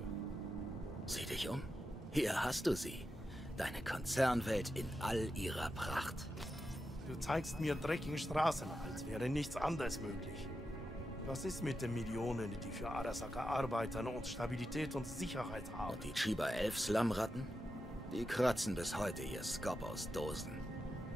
Sieh dich um. Hier hast du sie. Deine Konzernwelt in all ihrer Pracht. Du zeigst mir dreckige Straßen, als wäre nichts anderes möglich. Was ist mit den Millionen, die für Arasaka arbeiten und Stabilität und Sicherheit haben? Und die Chiba 11 Slumratten? Die kratzen bis heute ihr Skop aus Dosen.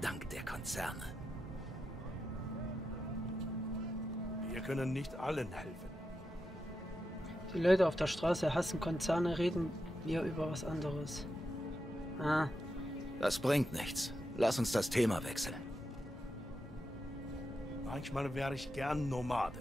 Dank der Konzerne. Wir können nicht allen helfen. Die Leute auf der Straße hassen Konzerne, reden wir über was anderes. Ah. Das bringt nichts. Lass uns das Thema wechseln. Manchmal wäre ich gern Nomade.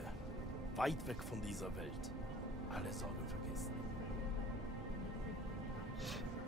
Weit weg von dieser Welt. Alle Sorgen vergessen.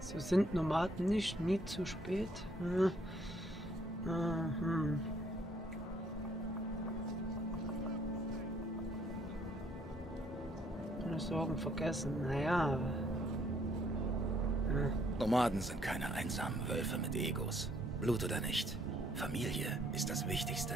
So sind Nomaden nicht nie zu spät. Hm. Hm. Ohne Sorgen vergessen. Naja. Hm. Nomaden sind keine einsamen Wölfe mit Egos. Blut oder nicht. Familie ist das Wichtigste.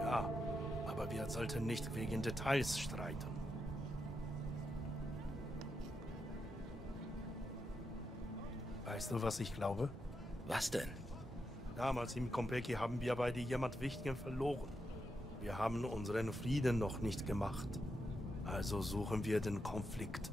Ja, aber wir sollten nicht wegen Details streiten. Weißt du, was ich glaube? Was denn? Damals im Kompeki haben wir beide jemand Wichtigen verloren. Wir haben unseren Frieden noch nicht gemacht. Also suchen wir den Konflikt.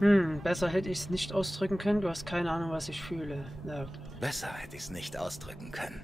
Hm, besser hätte ich es nicht ausdrücken können. Du hast keine Ahnung, was ich fühle. Ja. Besser hätte ich es nicht ausdrücken können.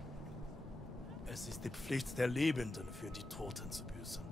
Es ist die Pflicht der Lebenden, für die Toten zu büßen.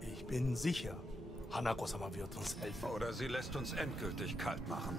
Ich bin sicher, Hanako-sama wird uns helfen. Oder sie lässt uns endgültig kalt machen.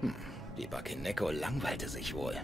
Hm, die Bakineko langweilte sich wohl.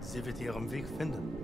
Sie wird ihren Weg finden.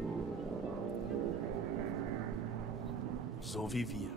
So wie wir.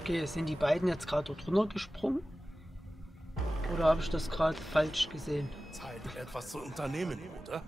Okay, sind die beiden jetzt gerade dort runter gesprungen? Oder habe ich das gerade falsch gesehen? Zeit, etwas zu unternehmen, oder?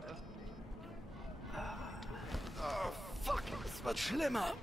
Oh, fuck, es wird schlimmer.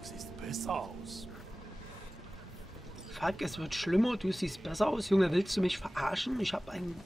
Du siehst besser aus. Fuck, es wird schlimmer, du siehst besser aus. Junge, willst du mich verarschen? Ich habe einen...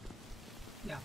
Ja.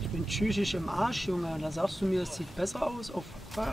Ich bin psychisch im Arsch, Junge. Da sagst du mir, es sieht besser aus. Oh, fuck,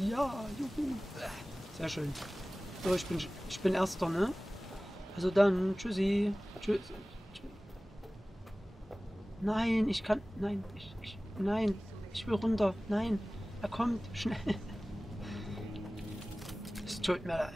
ja, juhu. Sehr schön. So, ich bin, ich bin Erster, ne? Also dann, tschüssi. Tschüss. Nein, ich kann... Nein, ich, ich... Nein, ich will runter. Nein, er kommt. Schnell. Es tut mir leid.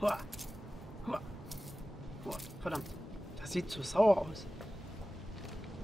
Hua. Hua. Hua. Verdammt. Das sieht so sauer aus.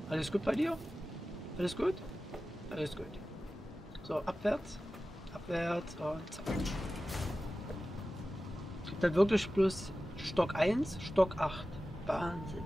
Alles gut bei dir? Alles gut? Alles gut. So, abwärts. Abwärts und zack. Dann wirklich bloß Stock 1, Stock 8. Wahnsinn.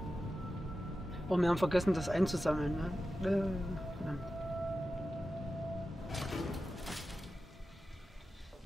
Oh, wir haben vergessen, das einzusammeln. Ne? Äh, ja.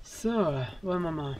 So, wollen wir mal.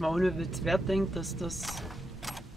Jetzt mal ohne Witz, wer denkt, dass das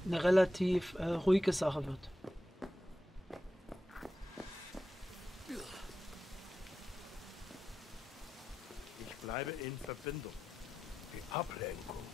eine relativ äh, ruhige Sache wird? Ich bleibe in Verbindung. Die Ablenkung,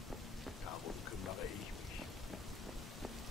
darum kümmere ich mich.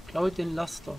Klaut den Laster.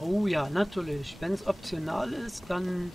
Oh ja, natürlich. Wenn es optional ist, dann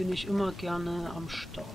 bin ich immer gerne am Start.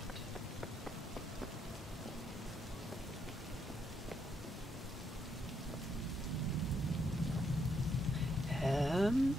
Ähm.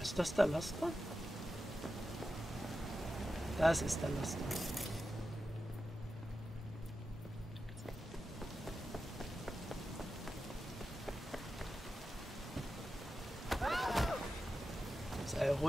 Ist das der Laster? Das ist der Laster.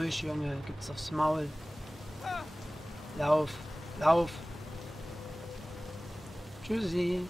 Ruhig, Junge. Gibt's aufs Maul. Lauf. Lauf. Tschüssi.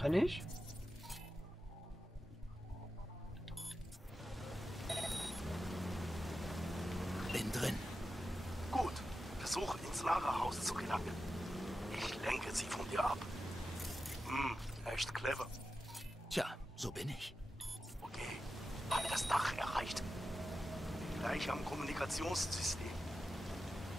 Kann ich?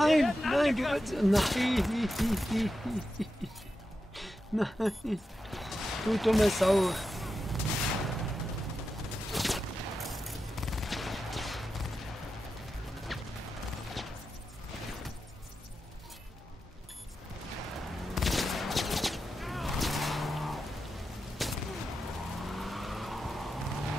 Nein, nein, nein. Nein. Du dumme Sau.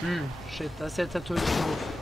Hm, shit, das ist jetzt natürlich doof.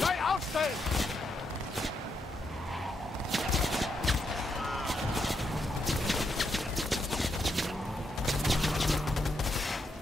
Neu aufstellen!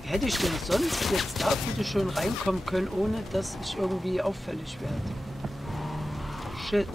Wie hätte ich denn sonst jetzt da bitte schön reinkommen können, ohne dass ich irgendwie auffällig werde? Shit.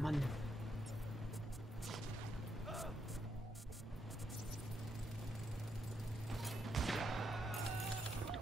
Mann.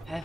Hä?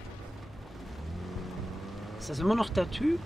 Ist das immer noch der Typ?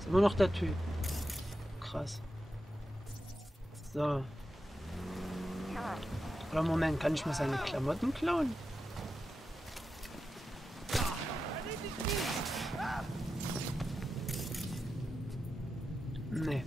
Ist immer noch der Typ. Krass. So. Oder Moment, kann ich mir seine Klamotten klauen? Nee.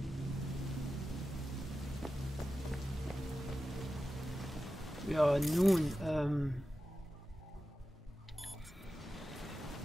Ja, nun, ähm...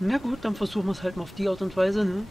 Na gut, dann versuchen wir es halt mal auf die Art und Weise, ne?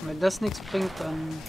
Und wenn das nichts bringt, dann...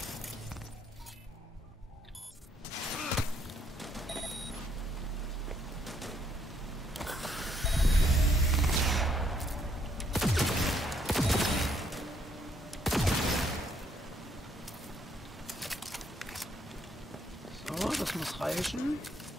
So, das muss reichen.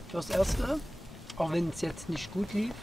Fürs Erste. Auch wenn es jetzt nicht gut lief.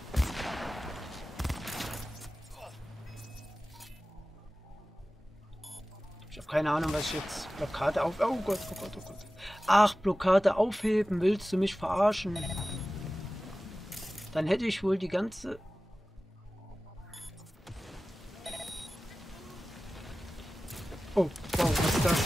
Ich habe keine Ahnung, was ich jetzt... Blockade auf... Oh Gott, oh Gott, oh Gott. Ach, Blockade aufheben. Willst du mich verarschen? Dann hätte ich wohl die ganze... Oh, wow, was ist das?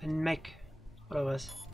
Ein Mac. Oder was?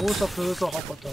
Großer, böser Roboter.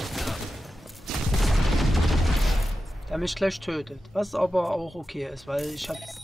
Der mich gleich tötet. Was aber auch okay ist, weil ich hab's,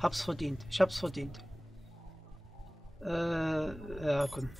hab's verdient. Ich hab's verdient. Äh, ja, komm.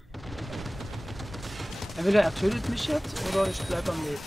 Entweder er tötet mich jetzt oder ich bleibe am Leben.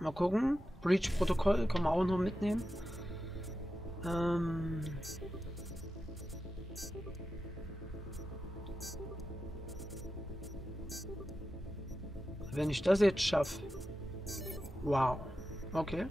Mal gucken. Breach-Protokoll kann man auch noch mitnehmen. Ähm Wenn ich das jetzt schaffe. Wow. Okay.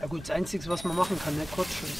Ja gut, das Einzige, was man machen kann, ne? Kurzschuss.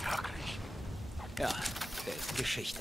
Wirklich? Ja, der ist Geschichte.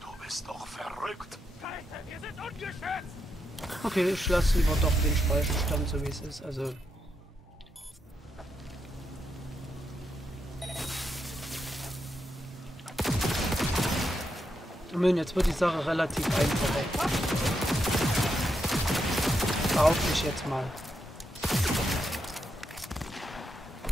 Du bist doch verrückt. Scheiße, wir sind ungeschützt! Okay, ich lasse lieber doch den Speicherstand so wie es ist. Also. Jetzt wird die Sache relativ einfach. Behaupte ich jetzt mal.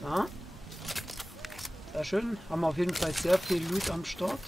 So. Sehr schön. Haben wir auf jeden Fall sehr viel Loot am Start.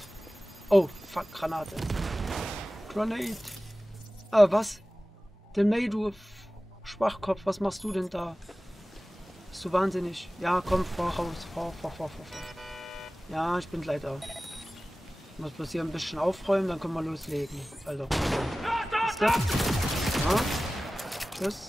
Oh, fuck, Granate. Grenade. Ah, was? Den May, du Schwachkopf, was machst du denn da? Bist du wahnsinnig? Ja, komm, fahr raus. Fahr, fahr, fahr, fahr, fahr. Ja, ich bin da. Ich muss bloß hier ein bisschen aufräumen, dann können wir loslegen. Alter. Ja. Tschüss.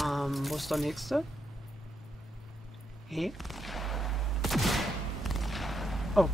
Ähm, wo ist der nächste? Hey. Oh.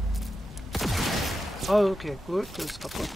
Oh, okay, gut, das ist kaputt.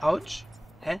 Autsch. Hä?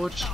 Autsch.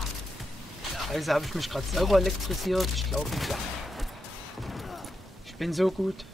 Also habe ich mich gerade selber elektrisiert. Ich glaube, ja. Ich bin so gut.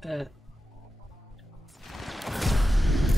Äh.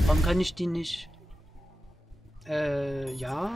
Warum kann ich die nicht? Äh, ja.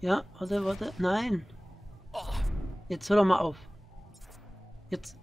Ja, warte, warte. Nein. Jetzt hör doch mal auf. Jetzt.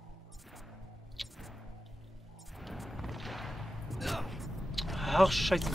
Ach, scheiße.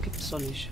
Gibt's doch nicht.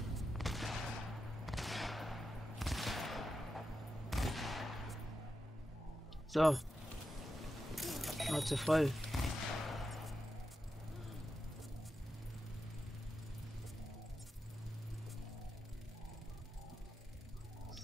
So. Schnauze voll.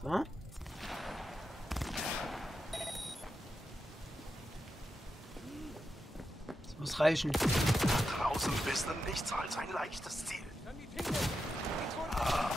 So. Das muss reichen. Da draußen bist du nichts als ein leichtes Ziel. Ah,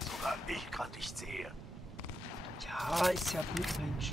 sogar ich kann dich sehen. Ja, ist ja gut, Mensch.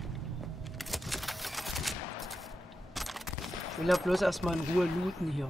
Ich will ja bloß erstmal in Ruhe looten hier.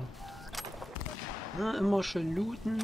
Na, immer schön looten.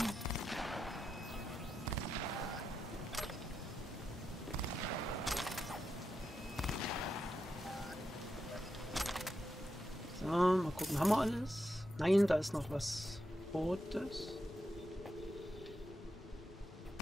So, mal gucken, haben wir alles? Nein, da ist noch was Rotes.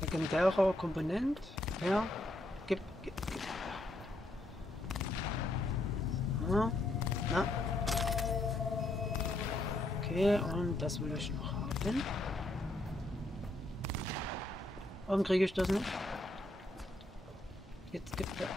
Legendärer Komponent. Ja, gib, gib, gib. So, na. Okay, und das will ich noch haben. Warum kriege ich das nicht? Jetzt gibt er.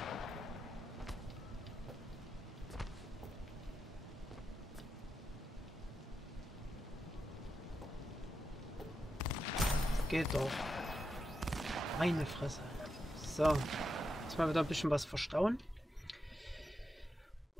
Geht doch. Meine Fresse. So. Jetzt mal wieder ein bisschen was verstauen.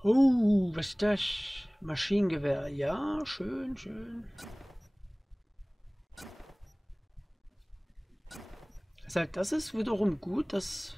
Oh, was ist das? Maschinengewehr. Ja, schön, schön. Das, ist wiederum gut, dass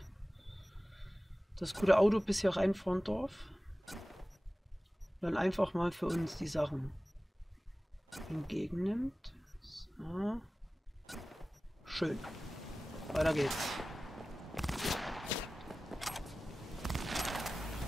das gute Auto bis hier reinfahren darf. Dann einfach mal für uns die Sachen entgegennimmt. So. Schön. Weiter geht's.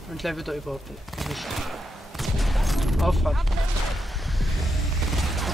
Und gleich wieder überhaupt nicht. Auffahrt.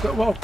Okay, wow.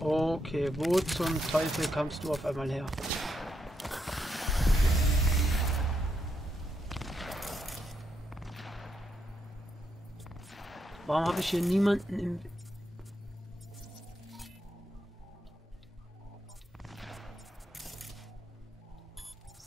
Okay, wo zum Teufel kamst du auf einmal her? Warum habe ich hier niemanden im...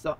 So.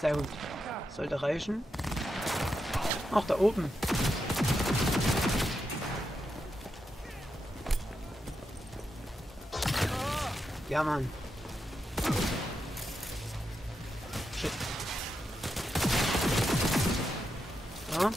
Sehr gut. Sollte reichen. Ach, da oben. Ja, Mann. Shit. Ja.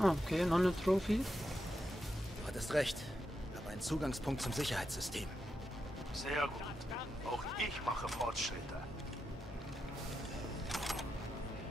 Ah, okay, noch eine Trophy. Du hattest recht. Ich habe einen Zugangspunkt zum Sicherheitssystem. Sehr gut. Ich mache Fortschritte.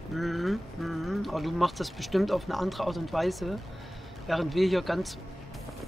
Mhm, mhm. Aber du machst das bestimmt auf eine andere Art und Weise. Während wir hier ganz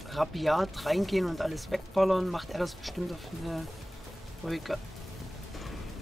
rabiat reingehen und alles wegballern, macht er das bestimmt auf eine ruhige...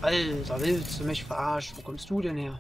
Alter, willst du mich verarschen? Wo kommst du denn her?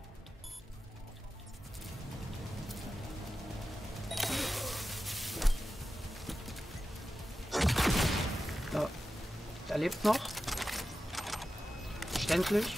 Ja. Der lebt noch. Verständlich.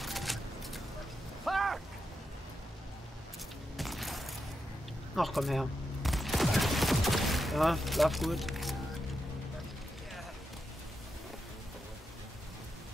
Ach, komm her. Ja, schlaf gut.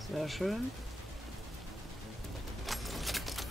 Sehr schön.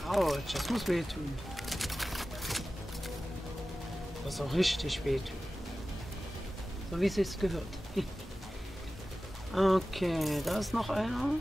Autsch, das muss wehtun. Das auch richtig wehtun. So wie es sich gehört. okay, da ist noch einer.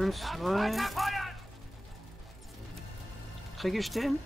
Und zwei. Kriege ich den?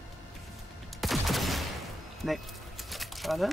Nee. Schade.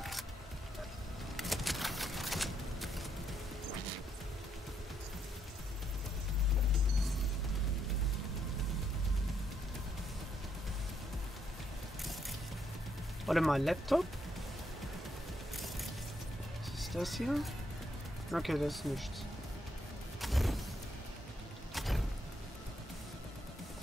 Warte mal, Laptop? Was ist das hier? Okay, das ist nichts.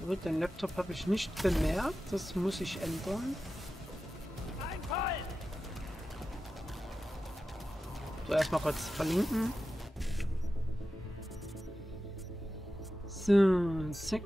Gut, den Laptop habe ich nicht bemerkt. Das muss ich ändern. So, erstmal kurz verlinken. So, zack.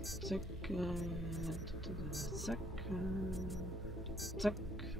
Zack. Äh, zack. Äh, zack.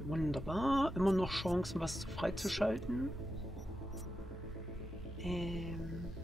Wunderbar. Immer noch Chancen, was freizuschalten. Ähm.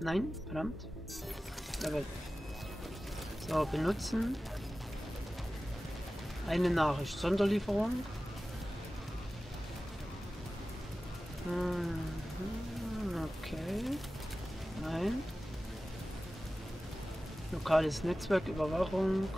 Nein, verdammt. Level. So, benutzen. Eine Nachricht. Sonderlieferung. Mhm, okay. Nein. Lokales Netzwerk, Überwachung.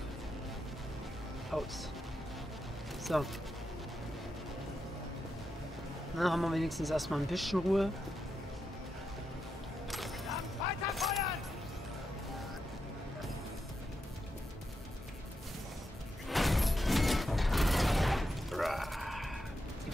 Aus. So. Na, haben wir wenigstens erstmal ein bisschen Ruhe.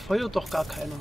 Feuert doch gar keiner.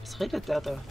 Was redet der da?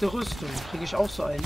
Nette Rüstung. Kriege ich auch so eine?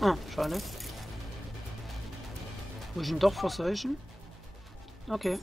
Ah, schade. Muss ich ihn doch verseuchen? Okay.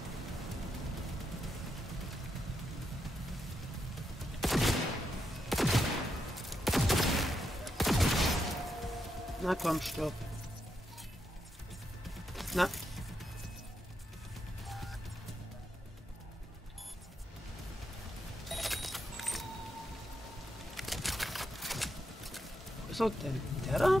Ist er denn? Der da?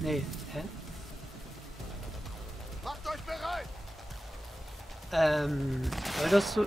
Nee, hä? Macht euch bereit! Ähm, soll das so...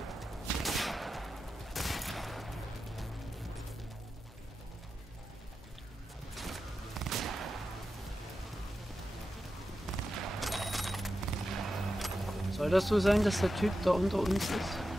Soll das so sein, dass der Typ da unter uns ist?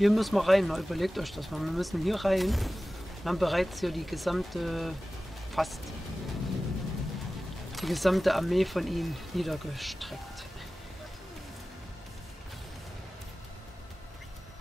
Hier müssen wir rein, na, überlegt euch das mal. Wir müssen hier rein. Wir haben bereits hier die gesamte, fast die gesamte Armee von ihnen niedergestreckt.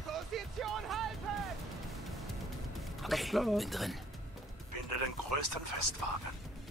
Position halten! Okay, klar. bin drin. Finde den größten Festwagen.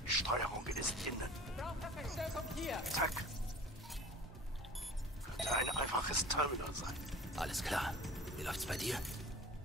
Die Steuerung ist innen. Zack. Könnte ein einfaches Terminal sein. Alles klar. Wie läuft's bei dir?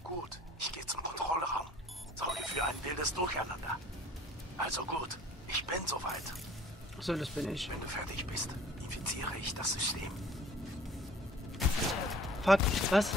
Gut, ich gehe zum Kontrollraum. Sorge für ein wildes Durcheinander. Also gut, ich bin soweit. So, das bin ich. Wenn du fertig bist, infiziere ich das System. Fuck, was?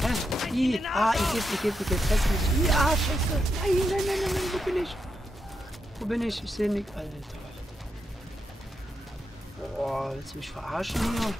Hä? I, ah, ich geb, ich geb, ich geb, fest nicht. Ja, scheiße. Nein, nein, nein, nein, nein, wo bin ich? Wo bin ich? Ich sehe nicht. Alter. Boah, willst du mich verarschen hier?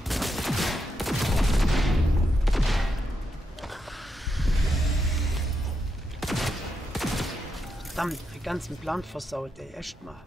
Verdammt, den ganzen Plan versaut, ey, echt mal.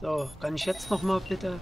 So, kann ich jetzt noch mal bitte?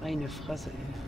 Meine Fresse, ey.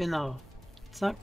Genau. Zack.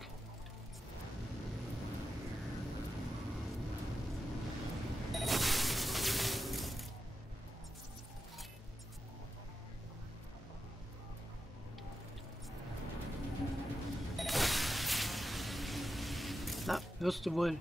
Na, wirst du wohl.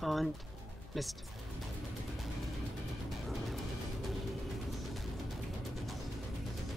Und Mist.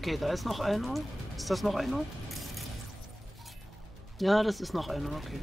Okay, da ist noch einer. Ist das noch einer? Ja, das ist noch einer, okay.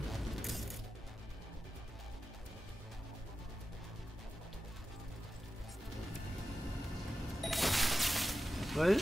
Jawohl.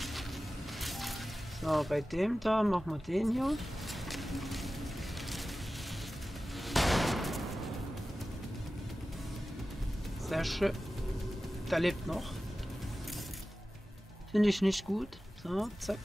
So, bei dem da machen wir den hier. Sehr schön. Der lebt noch. Finde ich nicht gut. So, zack.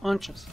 Und tschüss.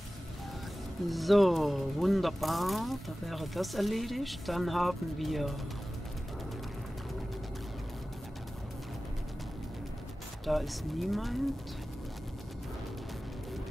So, wunderbar. Da wäre das erledigt. Dann haben wir... Da ist niemand.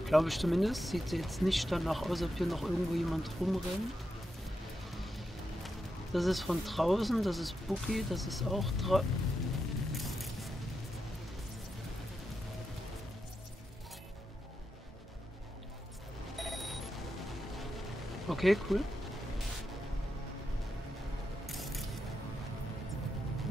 Glaube ich zumindest. Sieht jetzt nicht danach aus, ob hier noch irgendwo jemand rumrennt. Das ist von draußen, das ist Bookie, das ist auch draußen. Okay, cool.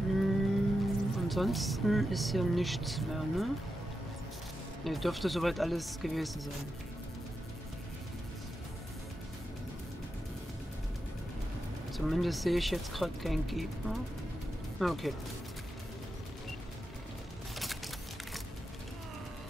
Hm, ansonsten ist hier nichts mehr, ne? Ne, dürfte soweit alles gewesen sein. Zumindest sehe ich jetzt gerade keinen Gegner. Okay.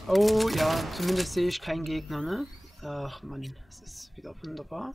Oh ja, zumindest sehe ich keinen Gegner, ne? Ach man, das ist wieder wunderbar.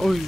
Ui.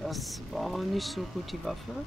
Das war nicht so gut, die Waffe.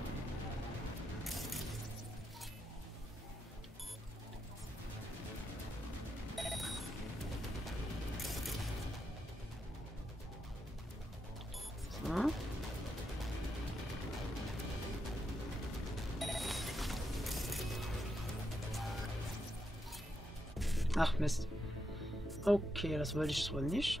Das wollte ich wohl nicht.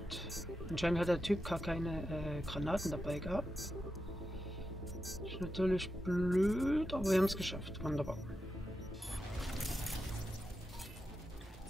Anscheinend hat der Typ gar keine äh, Granaten dabei gehabt. Ist natürlich blöd, aber wir haben es geschafft. Wunderbar.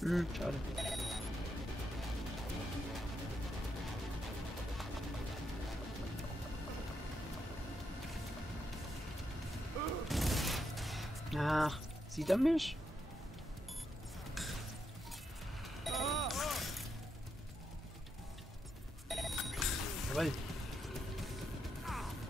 Hm, schade. Ach, sieht er mich?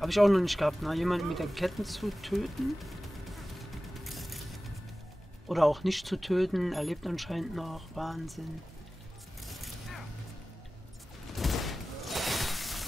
Habe ich auch noch nicht gehabt, ne? Jemanden mit den Ketten zu töten. Oder auch nicht zu töten. Er lebt anscheinend noch. Wahnsinn.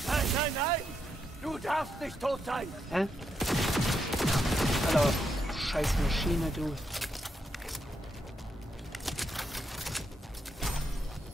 Nein, nein, nein! Du darfst nicht tot sein! Hä? Alter, scheiß Maschine, du.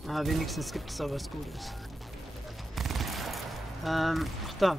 Ah, wenigstens gibt es da was Gutes. Ähm, ach da.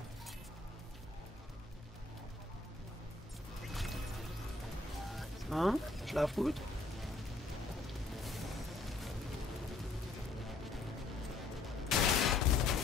Schlaf gut.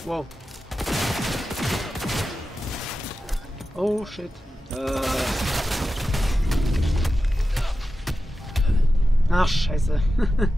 Wow. Oh shit. Äh. Ach, scheiße.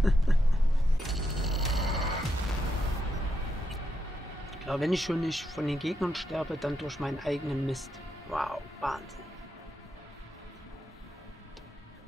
Klar, wenn ich schon nicht von den Gegnern sterbe, dann durch meinen eigenen Mist. Wow, Wahnsinn.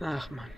Ach man.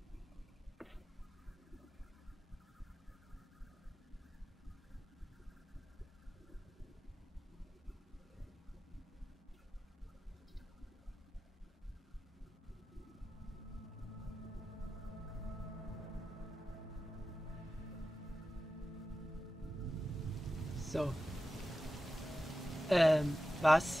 Was?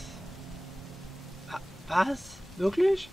Wa- Was? Wirklich?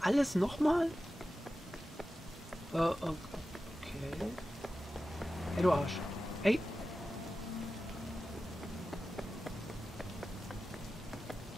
Alles nochmal? Äh, okay. Ey, du Arsch. Ey.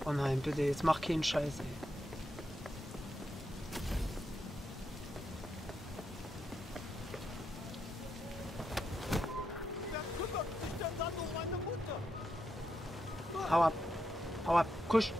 Oh nein, bitte, jetzt mach keinen Scheiß, ey. Hau ab. Hau ab. Kusch.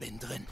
Bin drin.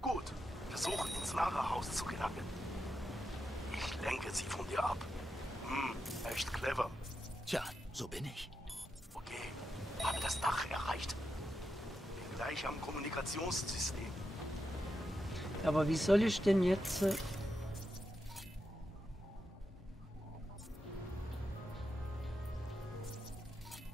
Gut. Versuche ins Lagerhaus zu gelangen. Ich lenke sie von dir ab. Hm, echt clever. Tja, So bin ich. Okay, habe das Dach erreicht. Bin gleich am Kommunikationssystem. Aber wie soll ich denn jetzt... Äh.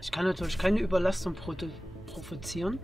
Ich kann natürlich keine Überlastung provo- provozieren.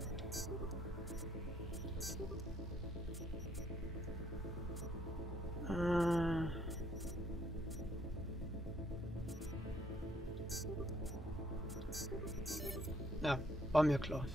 War mir klar.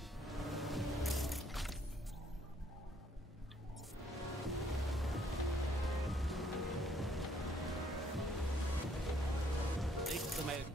Nichts zu melden.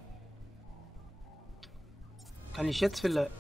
Kann ich jetzt vielleicht...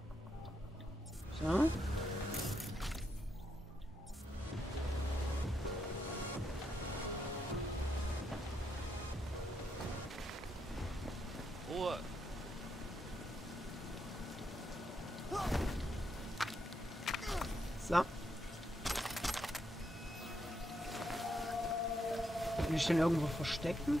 verstecken?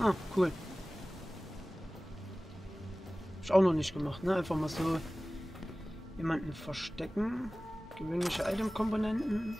Ah, cool. Hab ich auch noch nicht gemacht, ne? Einfach mal so jemanden verstecken. Gewöhnliche Item-Komponenten.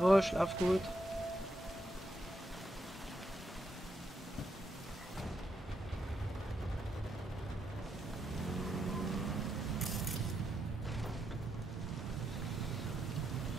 Oh, schlaf gut.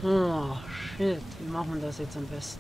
Oh, shit. Wie machen wir das jetzt am besten?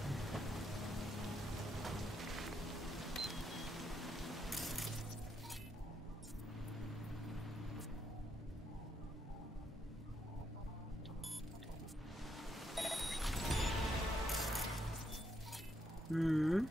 Mhm.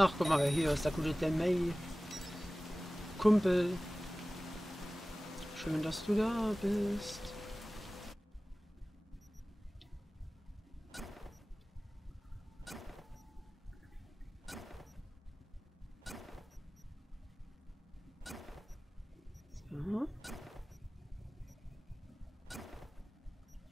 Ach, guck mal, hier ist der gute Demey. Kumpel. Schön, dass du da bist.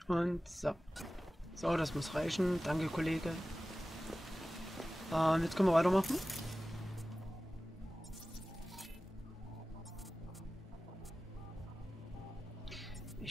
Und so. So, das muss reichen. Danke, Kollege. Ähm, jetzt können wir weitermachen.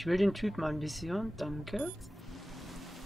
Ich will den Typ mal anvisieren. Danke.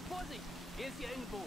Vorsicht! Er ist hier irgendwo.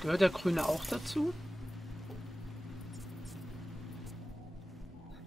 Gehört der Grüne auch dazu?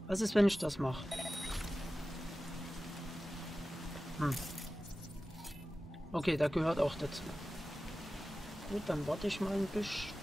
Was ist, wenn ich das mache? Hm. Okay, der gehört auch dazu. Gut, dann warte ich mal ein bisschen.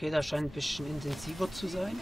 Okay, das scheint ein bisschen intensiver zu sein.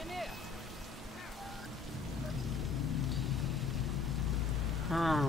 Ah.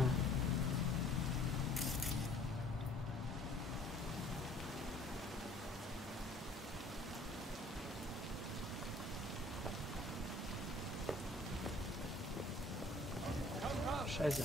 Scheiße.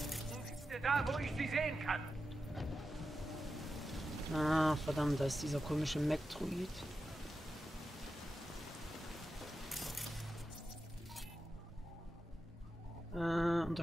Da, wo ich sie sehen kann. Ah, verdammt, da ist dieser komische Mech-Druid.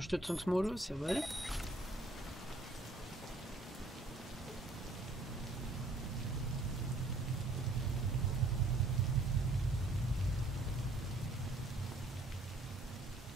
Unterstützungsmodus, jawohl.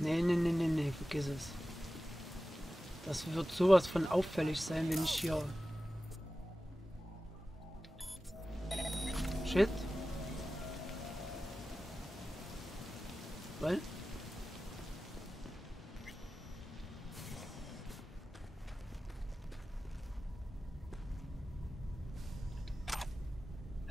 Nee, nee, nee, nee, nee, vergiss es. Das wird sowas von auffällig sein, wenn ich hier... Shit. Weil?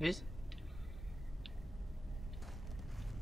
Was?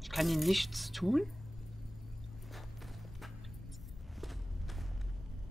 Ich kann ihm nichts tun?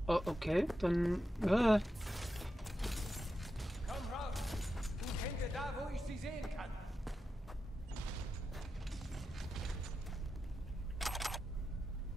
Oh, okay, dann... Äh, Komm raus! Und hänge da, wo ich sie sehen kann.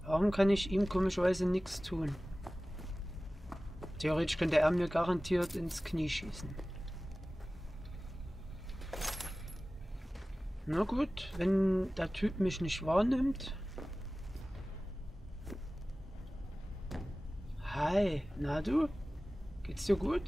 warum kann ich ihm komischerweise nichts tun? Theoretisch könnte er mir garantiert ins Knie schießen. Na gut, wenn der Typ mich nicht wahrnimmt. Hi, na du? Geht's dir gut?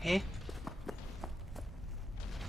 Hä?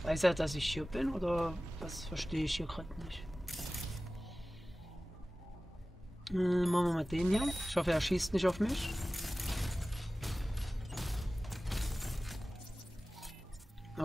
Weiß er, dass ich hier bin oder was verstehe ich hier gerade nicht? Äh, machen wir mal den hier. Ich hoffe, er schießt nicht auf mich.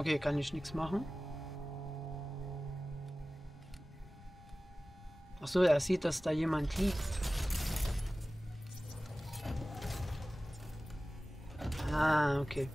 Okay, kann ich nichts machen. Ach so, er sieht, dass da jemand liegt. Ah, okay.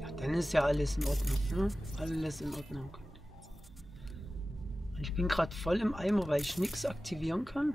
Ja, dann ist ja alles in Ordnung, ne? Alles in Ordnung. Ich bin gerade voll im Eimer, weil ich nichts aktivieren kann.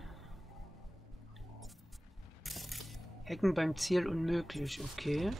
Hacken beim Ziel unmöglich, okay.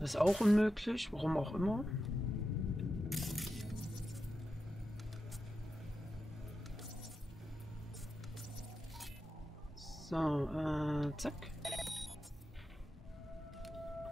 Das ist auch unmöglich, warum auch immer. So, äh, zack.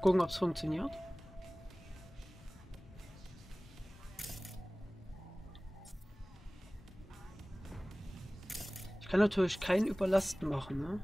Gucken, ob es funktioniert. Ich kann natürlich kein Überlasten machen, ne?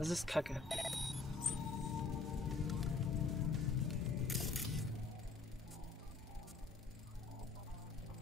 Das ist kacke.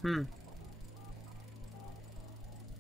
Hm.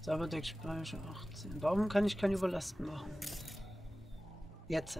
Cyberdeck-Speicher 18. Warum kann ich kein Überlasten machen? Jetzt.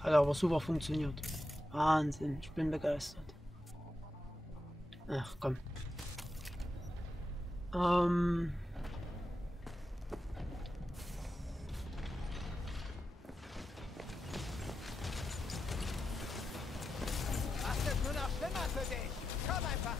Hat aber super funktioniert. Wahnsinn, ich bin begeistert. Ach komm. Ähm. Macht es nur noch schlimmer für dich. Komm einfach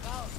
raus.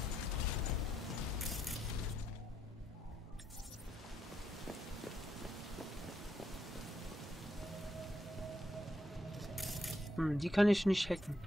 Hm, die kann ich nicht hacken.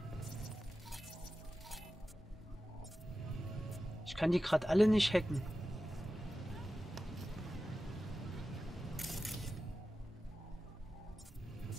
Ich kann die gerade alle nicht hacken.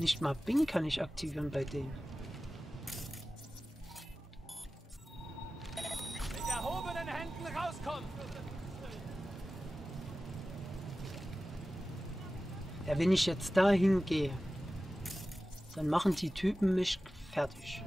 Nicht mal Bing kann ich aktivieren bei denen. Mit erhobenen Händen rauskommen. Ja, wenn ich jetzt dahin gehe, dann machen die Typen mich fertig.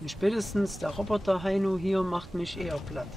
Und spätestens der Roboter Heino hier macht mich eher platt.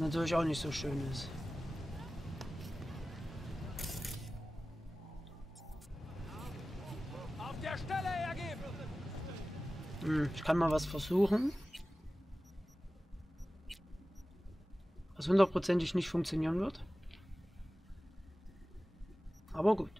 Natürlich auch nicht so schön ist. Hm, ich kann mal was versuchen. Was hundertprozentig nicht funktionieren wird. Aber gut.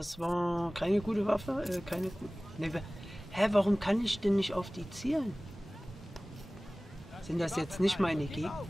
Das war keine gute Waffe. Äh, keine gute. Nee, hä, warum kann ich denn nicht auf die zielen? Sind das jetzt nicht meine Gegner?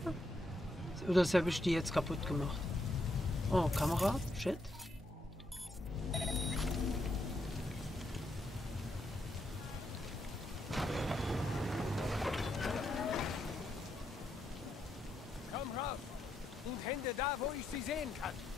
Oder habe ich die jetzt kaputt gemacht? Oh, Kamera? Shit. Komm raus. Und Hände da, wo ich sie sehen kann.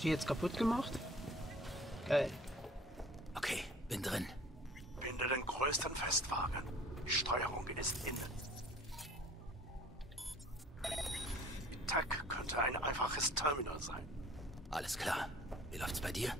Ich die jetzt kaputt gemacht? Geil. Okay, bin drin. Finde den größten Festwagen. Die Steuerung ist innen. TAC könnte ein einfaches Terminal sein. Alles klar. Wie läuft's bei dir?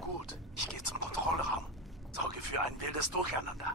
Gut, ich gehe zum Kontrollraum. Sorge für ein wildes Durcheinander.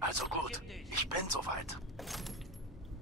Also gut, ich bin soweit.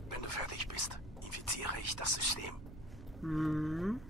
Wenn du fertig bist, infiziere ich das System. Hm.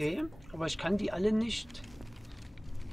Okay, aber ich kann die alle nicht.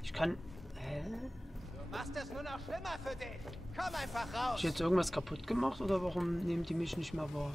Ich kann. Hä? Du machst es nur noch schlimmer für dich. Komm einfach Hab raus. ich jetzt irgendwas kaputt gemacht oder warum nehmen die mich nicht mehr wahr?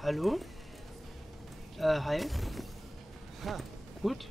Hallo? Äh, hi. Gut.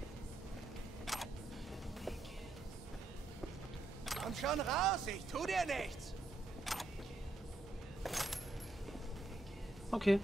Komm schon raus, ich tu dir nichts. Okay.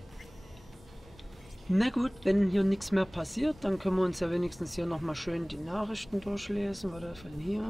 Na gut, wenn hier nichts mehr passiert, dann können wir uns ja wenigstens hier nochmal schön die Nachrichten durchlesen. Warte, von hier.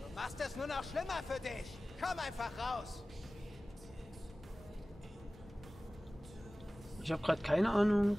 Du machst es nur noch schlimmer für dich. Komm einfach raus. Ich habe gerade keine Ahnung,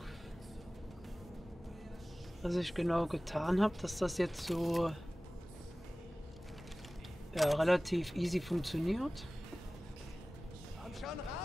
was ich genau getan habe, dass das jetzt so ja, relativ easy funktioniert. Komm schon raus,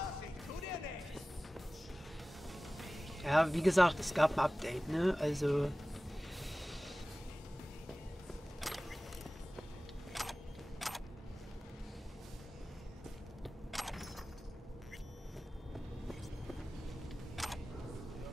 Ja, wie gesagt, es gab ein Update, ne? Also. Du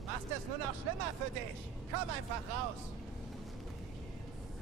machst es nur noch schlimmer für dich. Komm einfach raus.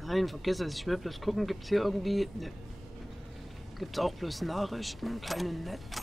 Nein, vergiss es. Ich will bloß gucken, gibt es hier irgendwie. Ne. Gibt es auch bloß Nachrichten, keine Netz.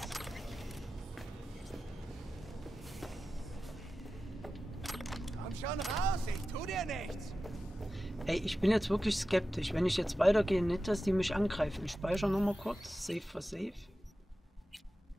Ey, ich bin jetzt wirklich skeptisch. Wenn ich jetzt weitergehe, nicht, dass die mich angreifen. Ich speichere nochmal kurz. Save for Save.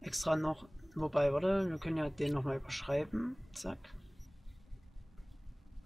Extra noch. Wobei, warte, wir können ja den nochmal überschreiben. Zack.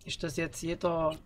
Nicht, dass jetzt jeder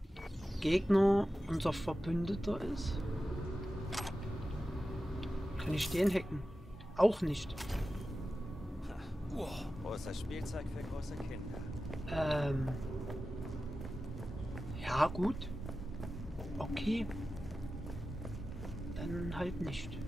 Gegner unser Verbündeter ist. Kann ich den hacken? Auch nicht. Großes Spielzeug für große Kinder. Ähm. Ja, gut. Okay. Dann halt nicht.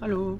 Hallo.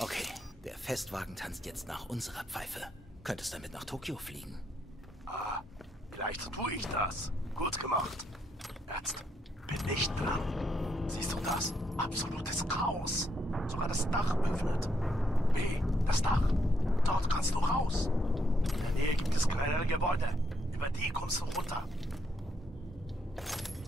Okay, der Festwagen tanzt jetzt nach unserer Pfeife. Könntest damit nach Tokio fliegen. Ah, vielleicht tue ich das. Gut gemacht. Jetzt bin ich dran. Siehst du das? Absolutes Chaos. Sogar das Dach öffnet. B, das Dach. Dort kannst du raus. In der Nähe gibt es kleinere Gebäude. Über die kommst du runter.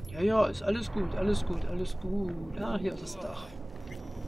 Ja, ja, ist alles gut, alles gut, alles gut. Ah, hier ist das Dach.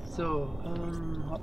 So, ähm, hopp.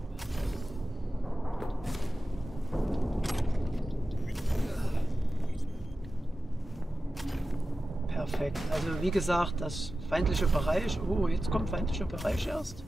Perfekt. Also wie gesagt, das feindliche Bereich. Oh, jetzt kommt feindlicher Bereich erst.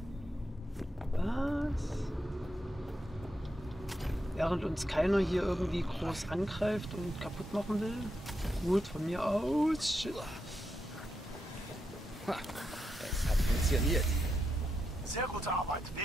Was? Während uns keiner hier irgendwie groß angreift und kaputt machen will. Gut, von mir aus. Shit. Es hat funktioniert. Sehr gute Arbeit, B.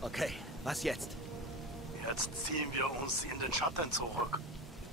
Okay, was jetzt? Jetzt ziehen wir uns in den Schatten zurück.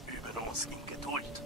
Üben uns in Geduld.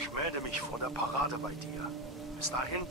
Ich melde mich vor der Parade bei dir. Bis dahin,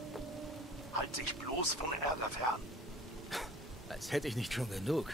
halt dich bloß von Ärger fern. Als hätte ich nicht schon genug.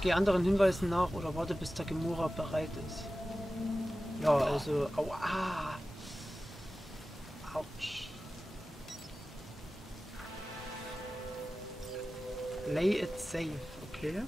Geh anderen Hinweisen nach oder warte, bis Takemura bereit ist. Ja, also, aua. Autsch. Play it safe, okay.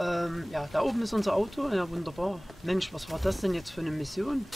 Ähm, ja, da oben ist unser Auto. Ja, wunderbar. Mensch, was war das denn jetzt für eine Mission?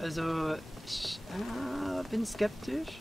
Also, ich äh, bin skeptisch.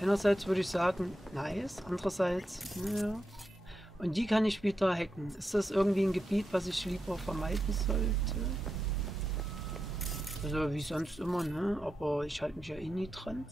Einerseits würde ich sagen, nice. Andererseits, naja. Und die kann ich wieder hacken. Ist das irgendwie ein Gebiet, was ich lieber vermeiden sollte? Also wie sonst immer, ne? Aber ich halte mich ja eh nie dran.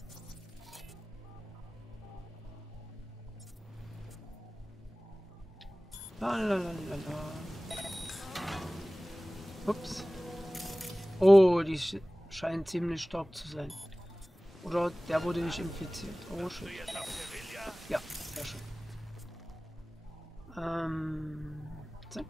Lalalala. Ups. Oh, die sch scheint ziemlich stark zu sein. Oder der wurde nicht infiziert. Oh shit. Ja, sehr schön. Ähm, zack.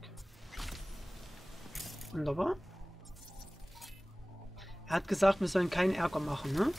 Wunderbar. Er hat gesagt, wir sollen keinen Ärger machen, ne?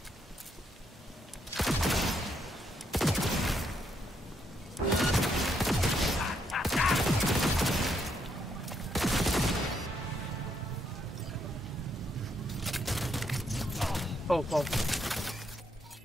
Oh, wow.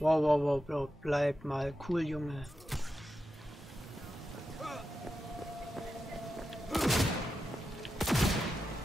Wow, wow, wow, wow. Bleib mal cool, Junge.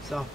So.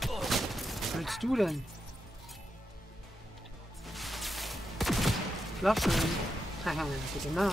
Was willst du denn? Flaschen. Haha, bitte nach.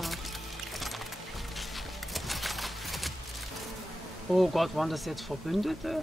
Oh Gott, waren das jetzt Verbündete?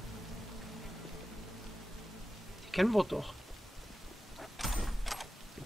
Die kennen wir doch.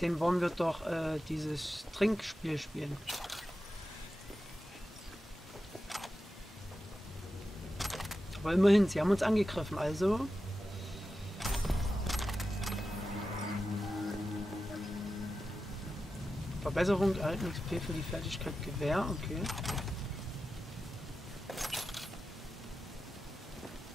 Denen wollen wir doch äh, dieses Trinkspiel spielen. Aber immerhin, sie haben uns angegriffen, also... Verbesserung erhalten XP für die Fertigkeit Gewehr, okay.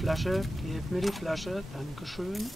Flasche. Gib mir die Flasche. Dankeschön.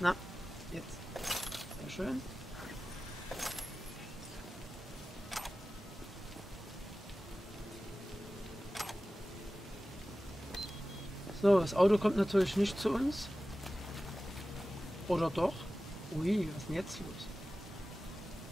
Na, jetzt. Sehr schön. So, das Auto kommt natürlich nicht zu uns. Oder doch? Ui, was ist denn jetzt los?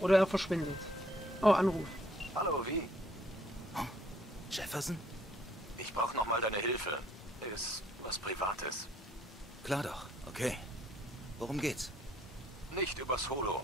Oder er verschwindet. Oh, Anruf. Hallo, wie? Jefferson? Ich brauche nochmal deine Hilfe. Ist was Privates. Klar doch, okay. Worum geht's? Nicht übers Holo.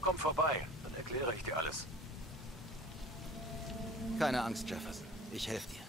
Komm vorbei, dann erkläre ich dir alles. Keine Angst, Jefferson. Ich helfe dir.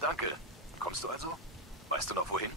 Danke. Kommst du also? Weißt du noch wohin?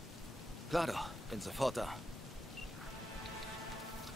Klar doch, bin sofort da.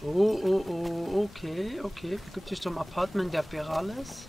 Oh, oh, oh, okay, okay. Begibt sich zum Apartment der Perales.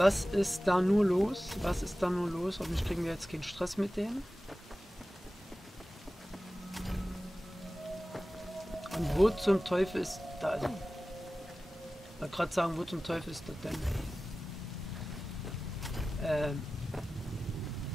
Was ist da nur los? Was ist da nur los? Hoffentlich kriegen wir jetzt keinen Stress mit denen. Und wo zum Teufel ist da? Also, ich wollte gerade sagen, wo zum Teufel ist das denn? Ähm,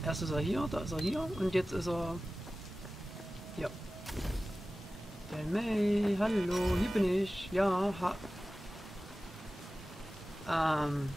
erst ist er hier, da ist er hier und jetzt ist er hier. Del May, hallo, hier bin ich. Ja, ha. Ähm.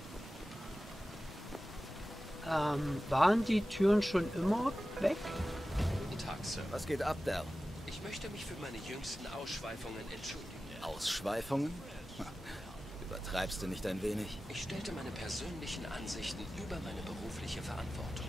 Ähm, waren die Türen schon immer weg? Guten Tag, Sir. Was geht ab, Dell? Ich möchte mich für meine jüngsten Ausschweifungen entschuldigen. Ausschweifungen? Übertreibst du nicht ein wenig? Ich stellte meine persönlichen Ansichten über meine berufliche Verantwortung.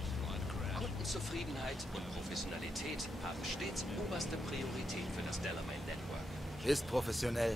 Kundenzufriedenheit und Professionalität haben stets oberste Priorität für das Delamain Network. Ist professionell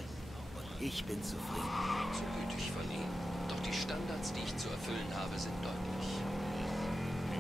und ich bin zufrieden. So gütig von Ihnen. Doch die Standards, die ich zu erfüllen habe, sind deutlich.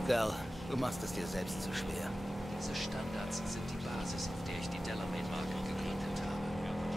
Dell, du machst es dir selbst zu schwer. Diese Standards sind die Basis, auf der ich die Delamain-Marke gegründet habe.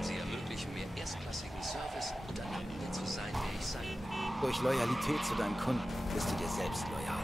Sie ermöglichen mir erstklassigen Service und erlauben mir zu sein, wer ich sein will. Durch Loyalität zu deinen Kunden bist du dir selbst loyal.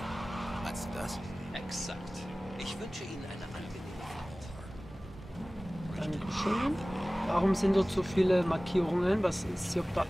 Meinst du das? Exakt. Ich wünsche Ihnen eine angenehme Fahrt. Dankeschön. Warum sind dort so viele Markierungen? Was ist hier ba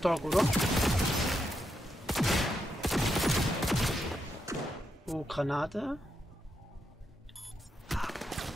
stark, oder? Oh, Granate.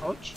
Autsch.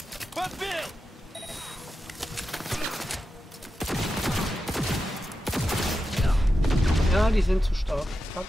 Ja, die sind zu stark. Fuck.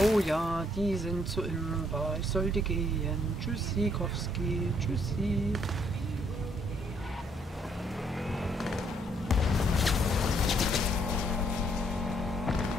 Oh ja, die sind so im Bar. Ich sollte gehen. Tschüssi, Kowski. Tschüssi.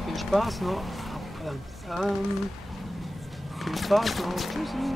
Viel Spaß noch. Oh, ähm, viel Spaß noch. Tschüssi.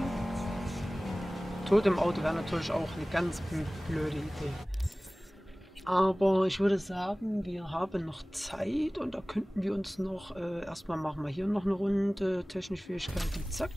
Tod im Auto wäre natürlich auch eine ganz blöde Idee. Aber ich würde sagen, wir haben noch Zeit und da könnten wir uns noch, äh, erstmal machen wir hier noch eine Runde technische Fähigkeiten, zack.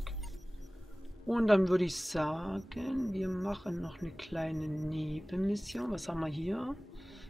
Und dann würde ich sagen, wir machen noch eine kleine Nebenmission. Was haben wir hier?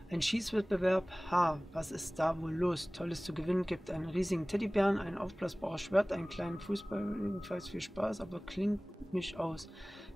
Ein Schießwettbewerb. Ha, was ist da wohl los? Tolles zu gewinnen gibt einen riesigen Teddybären, ein aufblasbares Schwert, einen kleinen Fußball, jedenfalls viel Spaß, aber klingt mich aus.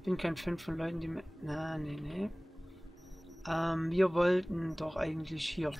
Bin kein Fan von Leuten, die... Na, nee, nee. Ähm, wir wollten doch eigentlich hier.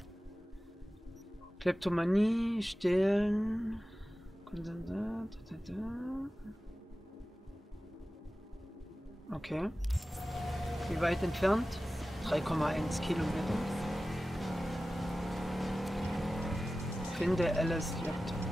Kleptomanie, Stehlen. Okay. Wie weit entfernt? 3,1 Kilometer. Finde Alice Laptop.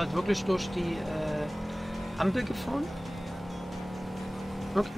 Gerade wirklich durch die äh, Ampel gefahren. Okay.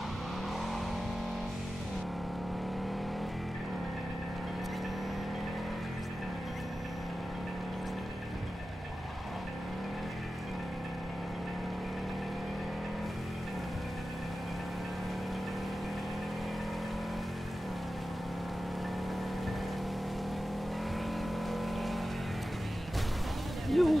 Juhu.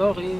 Sorry.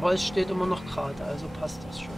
Aber es steht immer noch gerade, also passt das schon.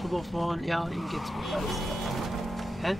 Drüber fahren. Ja, ihm geht's gut. Hä?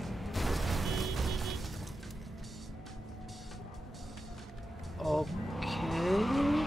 Okay.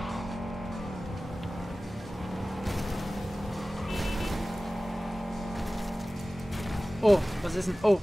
Oh, was ist denn? Oh,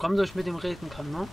Komm, dass mit dem reden kann, ne?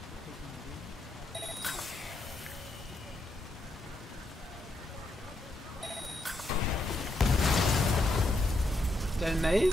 Del May?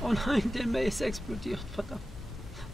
Oh nein, May ist explodiert, verdammt.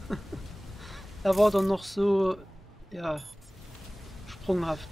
er war doch noch so, ja, sprunghaft.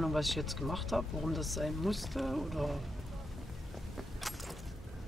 Ahnung, was ich jetzt gemacht habe, warum das sein musste oder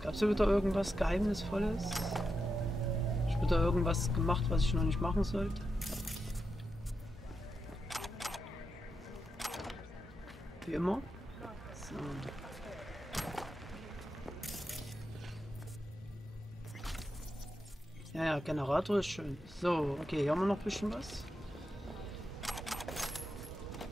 gab es wieder irgendwas Geheimnisvolles? Ich habe da irgendwas gemacht, was ich noch nicht machen sollte. Wie immer. So. Ja, ja, Generator ist schön. So, okay, hier haben wir noch ein bisschen was.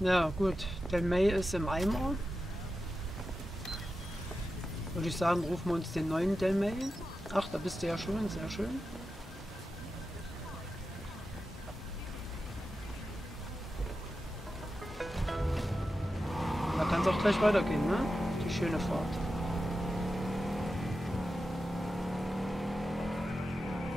Ja, gut. Der May ist im Eimer. Würde ich sagen, rufen wir uns den neuen Del May. Ach, da bist du ja schon. Sehr schön. Da kann es auch gleich weitergehen, ne? Die schöne Fahrt.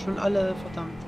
Schon alle, verdammt.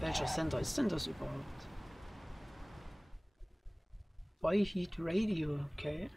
Welcher Sender ist denn das überhaupt? Heat Radio, okay.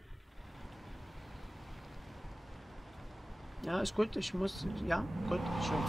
Ja, ist gut, ich muss, ja, gut, schön.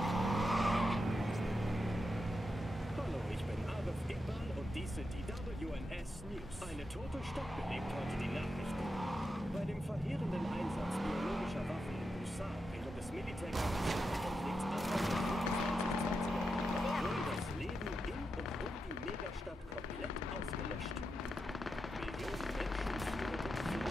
Hallo, ich bin Arif Iqbal und dies die WNS News. Eine tote Stadt belebt heute die Nachrichten. Bei dem verheerenden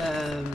Ähm.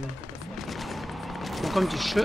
Wo kommt die Schö...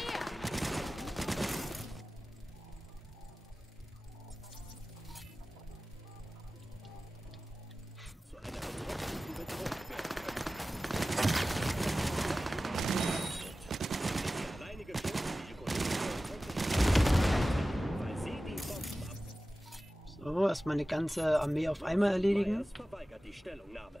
So, erstmal eine ganze Armee auf einmal erledigen. Verweigert die Stellungnahme.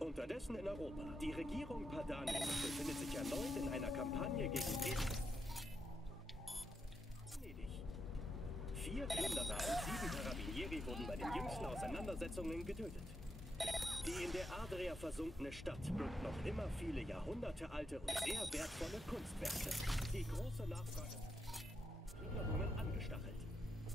Unterdessen in Europa. Die Regierung Padanius befindet sich erneut in einer Kampagne gegen Venedig. Vier Plünderer und sieben Carabinieri wurden bei den jüngsten Auseinandersetzungen getötet. Die in der Adria versunkene Stadt birgt noch immer viele jahrhundertealte und sehr wertvolle Kunstwerke. Die große Nachfrage Plünderungen angestachelt.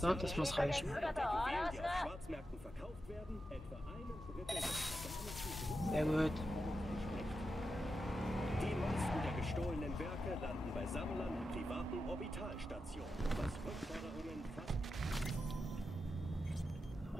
So, das muss reichen. Sehr gut. Die meisten der gestohlenen Werke landen bei Sammlern in privaten Orbitalstationen, was Rückforderungen fast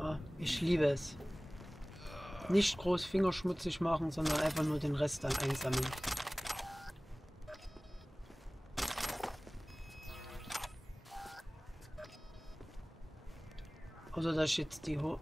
Ah, ich liebe es. Nicht groß fingerschmutzig machen, sondern einfach nur den Rest dann einsammeln. Außer dass ich jetzt die Ho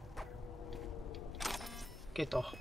Geht doch.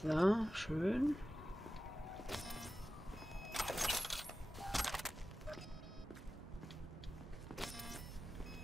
So, schön.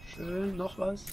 Schön, noch was.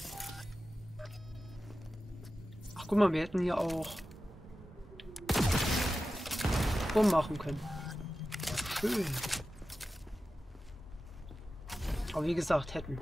Ach, guck mal, wir hätten hier auch rummachen können. Schön. Aber wie gesagt, hätten.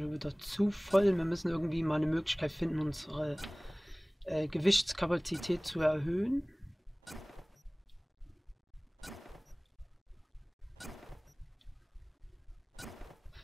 Schon wieder zu voll. Wir müssen irgendwie mal eine Möglichkeit finden, unsere äh, Gewichtskapazität zu erhöhen.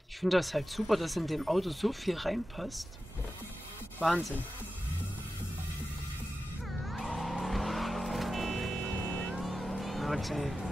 Ich finde das halt super, dass in dem Auto so viel reinpasst. Wahnsinn. Okay.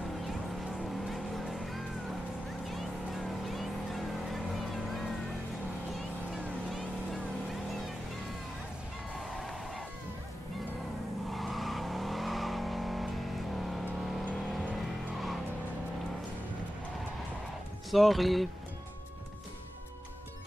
Sorry.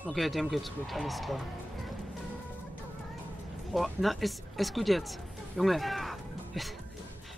Okay, dem geht's gut, alles klar. Oh, na, ist, ist gut jetzt. Junge. Jetzt,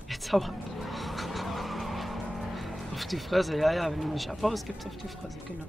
jetzt hau ab. Auf die Fresse, ja, ja, wenn du mich abhaust, gibt's auf die Fresse, genau.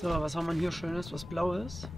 So, was haben wir hier Schönes, was Blaues?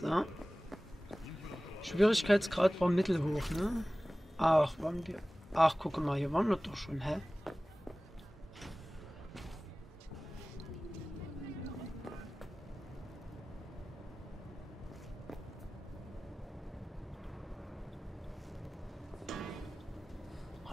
So. Schwierigkeitsgrad war mittelhoch, ne? Ach, waren wir... Ach, guck mal, hier waren wir doch schon, hä?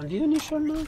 Waren wir nicht schon mal?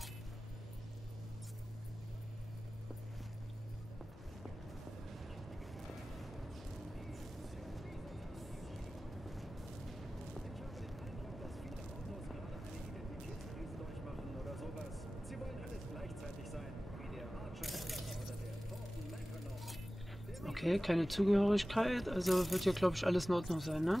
Keine Zugehörigkeit, also wird hier glaube ich alles in Ordnung sein, ne?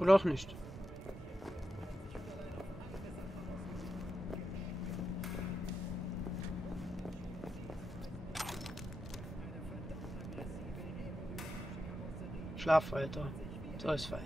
Oder auch nicht. Schlaf weiter. So ist fein.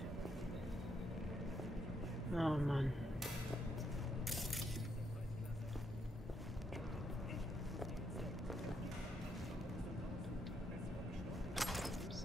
Oh Mann.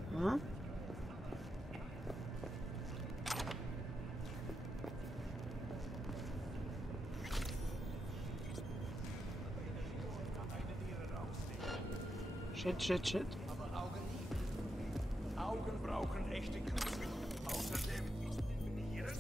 So. Shit, shit, shit. Augen brauchen echte Küsse. Außerdem Nieren.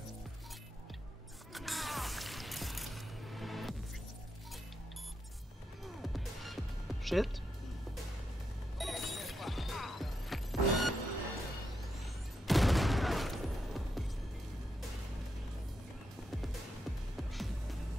Shit.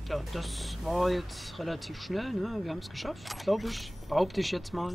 Ja, das war jetzt relativ schnell, ne? Wir haben es geschafft, glaube ich. Behaupte ich jetzt mal.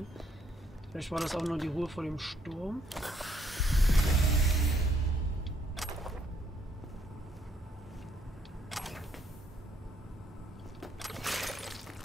Vielleicht war das auch nur die Ruhe vor dem Sturm.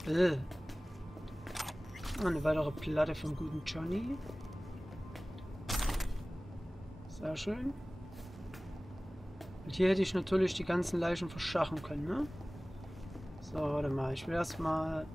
Äh. Eine weitere Platte vom guten Johnny. Sehr schön. Und hier hätte ich natürlich die ganzen Leichen verschachen können, ne? So, warte mal. Ich will erstmal...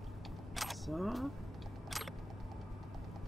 So.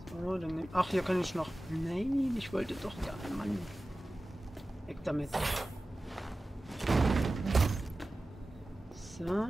So, dann nehm... Ach, hier kann ich noch... Nein, ich wollte doch gerne, Mann. Weg damit. So.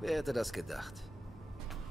Wer hätte das gedacht?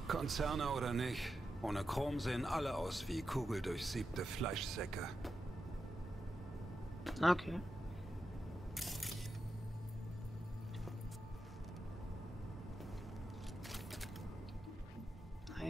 Konzerne oder nicht, ohne Chrom sehen alle aus wie kugeldurchsiebte Fleischsäcke. Okay.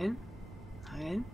Nein. Nein.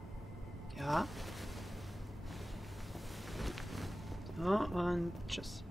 Ja. So, und tschüss.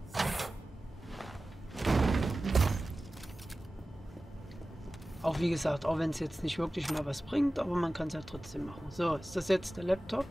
Auch wie gesagt, auch wenn es jetzt nicht wirklich mal was bringt, aber man kann es ja trotzdem machen. So, ist das jetzt der Laptop?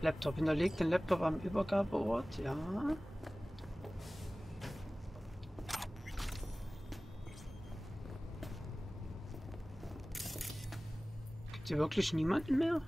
Laptop. Hinterlegt den Laptop am Übergabeort. Ja. Gibt hier wirklich niemanden mehr?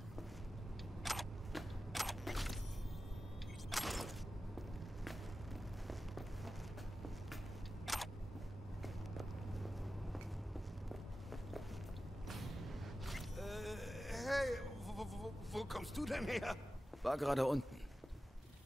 Hey, wo, wo, wo kommst du denn her? War gerade unten.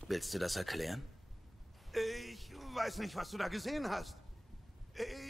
Willst du das erklären? Ich weiß nicht, was du da gesehen hast.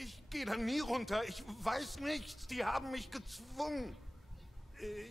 Ich gehe da nie runter. Ich weiß nichts. Die haben mich gezwungen.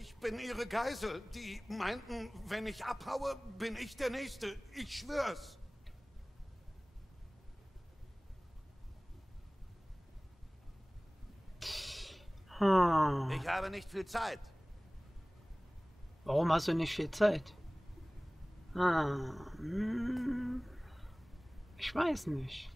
Ich bin ihre Geisel. Die meinten, wenn ich abhaue, bin ich der Nächste. Ich schwör's. Hm. Ich habe nicht viel Zeit. Warum hast du nicht viel Zeit? Ah, hm, ich weiß nicht.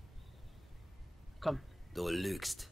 Komm. Du lügst.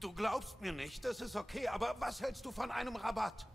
Du glaubst mir nicht, das ist okay, aber was hältst du von einem Rabatt?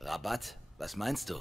Rabatt? Was meinst du?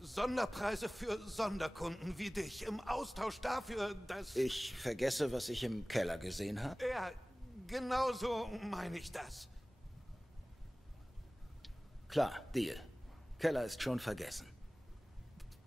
Sonderpreise für Sonderkunden wie dich im Austausch dafür, dass... Ich vergesse, was ich im Keller gesehen habe. Ja, genau so meine ich das. Klar, Deal. Keller ist schon vergessen.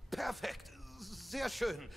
Perfekt. Sehr schön.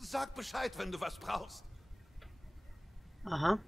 Sag Bescheid, wenn du was brauchst. Aha.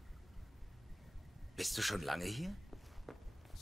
Bist du schon lange hier?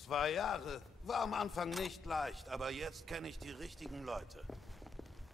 Zwei Jahre. War am Anfang nicht leicht, aber jetzt kenne ich die richtigen Leute.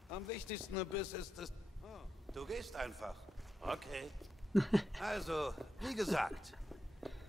Am wichtigsten im Biss ist es... Oh, du gehst einfach. Okay. Also, wie gesagt,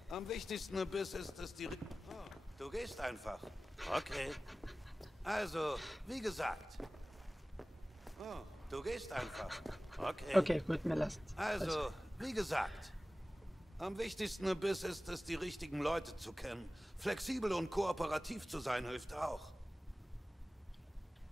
am wichtigsten im Biss ist es die... Oh, du gehst einfach. Okay. Also, wie gesagt. Oh, du gehst einfach. Okay. Okay, gut, wir lassen Also, wie gesagt, am wichtigsten im Biss ist es, die richtigen Leute zu kennen. Flexibel und kooperativ zu sein hilft auch.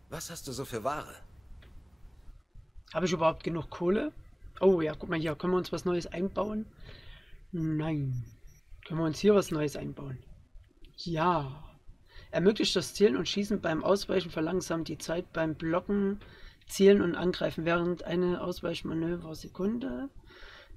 Was hast du so für Ware? Habe ich überhaupt genug Kohle? Oh ja, guck mal hier, können wir uns was Neues einbauen? Nein. Können wir uns hier was Neues einbauen? Ja. Ermöglicht das Zielen und Schießen beim Ausweichen verlangsamt die Zeit beim Blocken, Zielen und Angreifen während eine Ausweichmanöver Sekunde.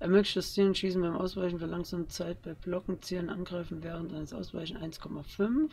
Ermöglicht das Zielen Schießen beim Ausweichen verlangsamt Zeit bei Blocken, Zielen, Angreifen während eines Ausweichen 1,5.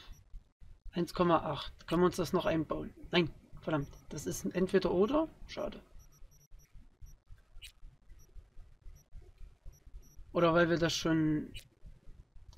1,8. Können wir uns das noch einbauen? Nein, verdammt. Das ist ein entweder oder. Schade. Oder weil wir das schon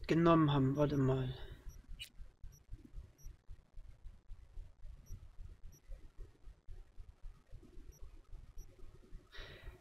genommen haben. Warte mal.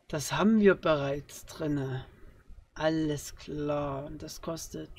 Das haben wir bereits drinne. Alles klar. Und das kostet...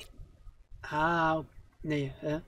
Ah, nee, hä?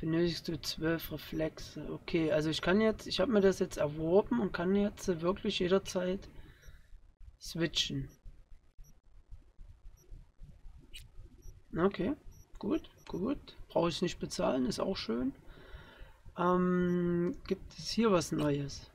Benötigst du zwölf Reflexe. Okay, also ich kann jetzt, ich habe mir das jetzt erworben und kann jetzt wirklich jederzeit switchen. Okay, gut, gut. Brauche ich nicht bezahlen, ist auch schön. Ähm, gibt es hier was Neues?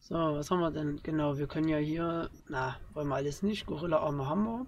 So, was haben wir denn? Genau, wir können ja hier... Na, wollen wir alles nicht. Gorilla-Arme haben wir.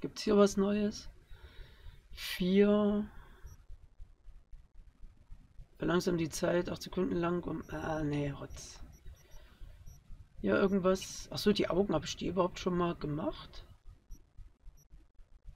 Gibt es hier was Neues? 4. Verlangsam die Zeit 8 Sekunden lang um... Ah, nee, Rotz. Ja, irgendwas... Achso, die Augen habe ich die überhaupt schon mal gemacht?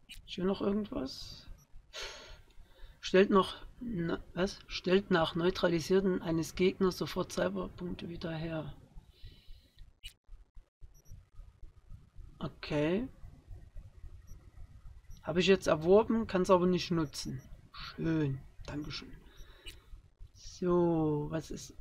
Ist hier noch irgendwas? Stellt noch... Na, was? Stellt nach Neutralisierten eines Gegners sofort Cyberpunkte wieder her. Okay. Habe ich jetzt erworben, kann es aber nicht nutzen. Schön, Dankeschön. So, was ist...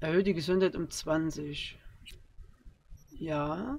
Erhöht die Gesundheit um 20. Ja.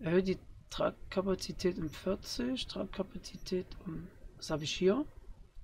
Erhöht die Tragkapazität um 40. Tragkapazität um... Was habe ich hier?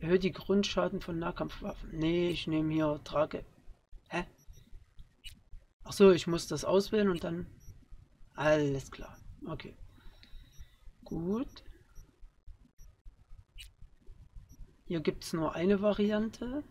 Erhöht die Grundschaden von Nahkampfwaffen. Nee, ich nehme hier Trage... Hä? Achso, ich muss das auswählen und dann... Alles klar. Okay. Gut. Hier gibt es nur eine Variante.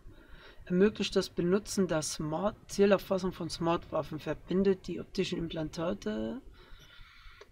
Ermöglicht das Benutzen der Smart Zielerfassung von Smartwaffen. Verbindet die optischen Implantate.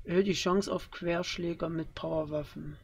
Erhöht die Chance auf Querschläger mit Powerwaffen.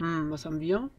Hm, was haben wir?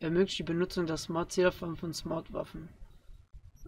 Ermöglicht die Benutzung der Smart Zielerfassung von Smartwaffen.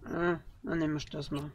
Äh, dann nehme ich das mal.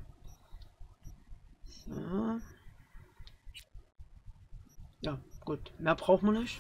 So. Ja, gut. Mehr braucht man nicht.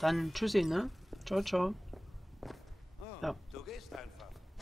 Dann tschüssi, ne? Ciao, ciao. Ja.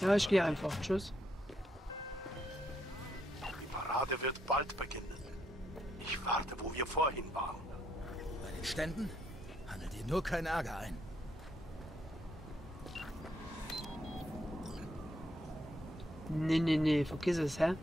Ja, ich gehe einfach. Tschüss. Die Parade wird bald beginnen. Ich warte, wo wir vorhin waren. Bei den Ständen? Handelt ihr nur keinen Ärger ein. Nee, nee, nee, vergiss es, hä?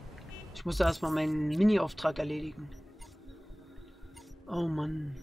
Ich musste erstmal meinen Mini-Auftrag erledigen. Oh Mann.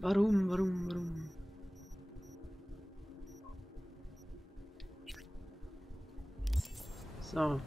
Warum, warum, warum? So.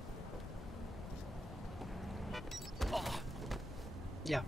Ja,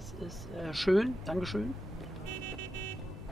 das ist äh, schön. Dankeschön.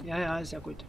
Ja, ja, ist ja gut.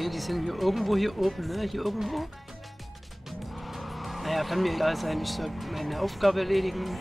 Okay, die sind hier irgendwo hier oben, ne? Hier irgendwo. Naja, kann mir egal sein. Ich soll meine Aufgabe erledigen.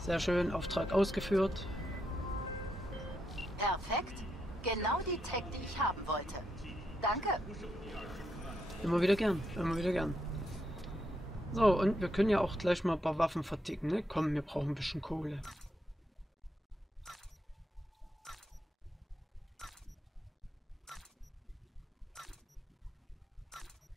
Sehr schön, Auftrag ausgeführt. Perfekt. Genau die Tech, die ich haben wollte. Immer wieder gern, immer wieder gern. So, und wir können ja auch gleich mal ein paar Waffen verticken, ne? Komm, wir brauchen ein bisschen Kohle.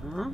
So.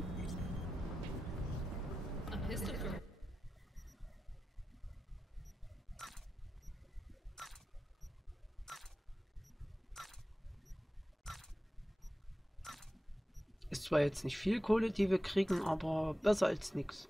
Ist zwar jetzt nicht viel Kohle, die wir kriegen, aber besser als nichts.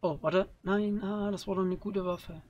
Oh, warte. Nein, ah, das war doch eine gute Waffe.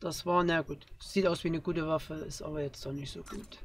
Das war, na gut. Sieht aus wie eine gute Waffe, ist aber jetzt doch nicht so gut.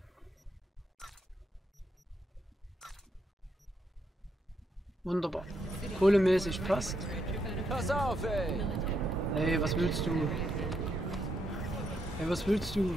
Wunderbar. Kohlemäßig passt. Pass auf, ey! Hey, was willst du? Hey, was willst du?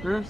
Hm?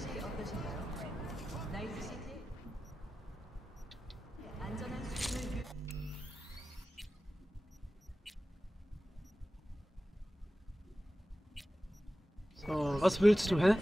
So, was willst du, hä?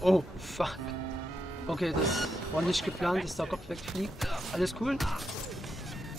Oh, fuck. Okay, das war nicht geplant, dass der Kopf wegfliegt. Alles cool?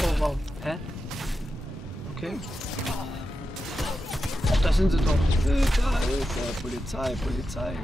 Oh, wow. Hä? Okay. Ach, da sind sie doch. Hilfe, Hilfe, Polizei, Polizei.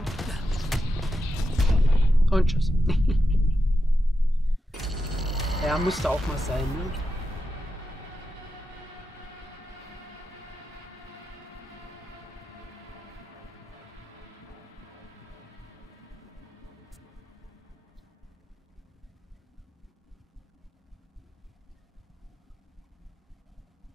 Und tschüss. ja, musste auch mal sein, ne?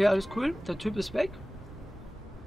Okay, alles cool. Der Typ ist weg.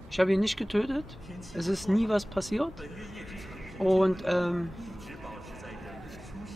Ich habe ihn nicht getötet. Es ist nie was passiert. Und ähm,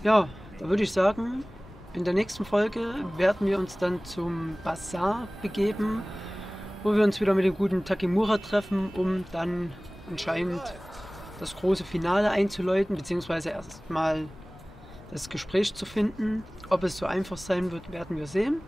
ja, da würde ich sagen, in der nächsten Folge werden wir uns dann zum Bazar begeben, wo wir uns wieder mit dem guten Takemura treffen, um dann anscheinend das große Finale einzuläuten, beziehungsweise erstmal das Gespräch zu finden. Ob es so einfach sein wird, werden wir sehen.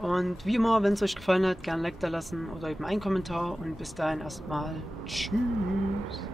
Und wie immer, wenn es euch gefallen hat, gerne ein Like da lassen oder eben einen Kommentar. Und bis dahin erstmal Tschüss.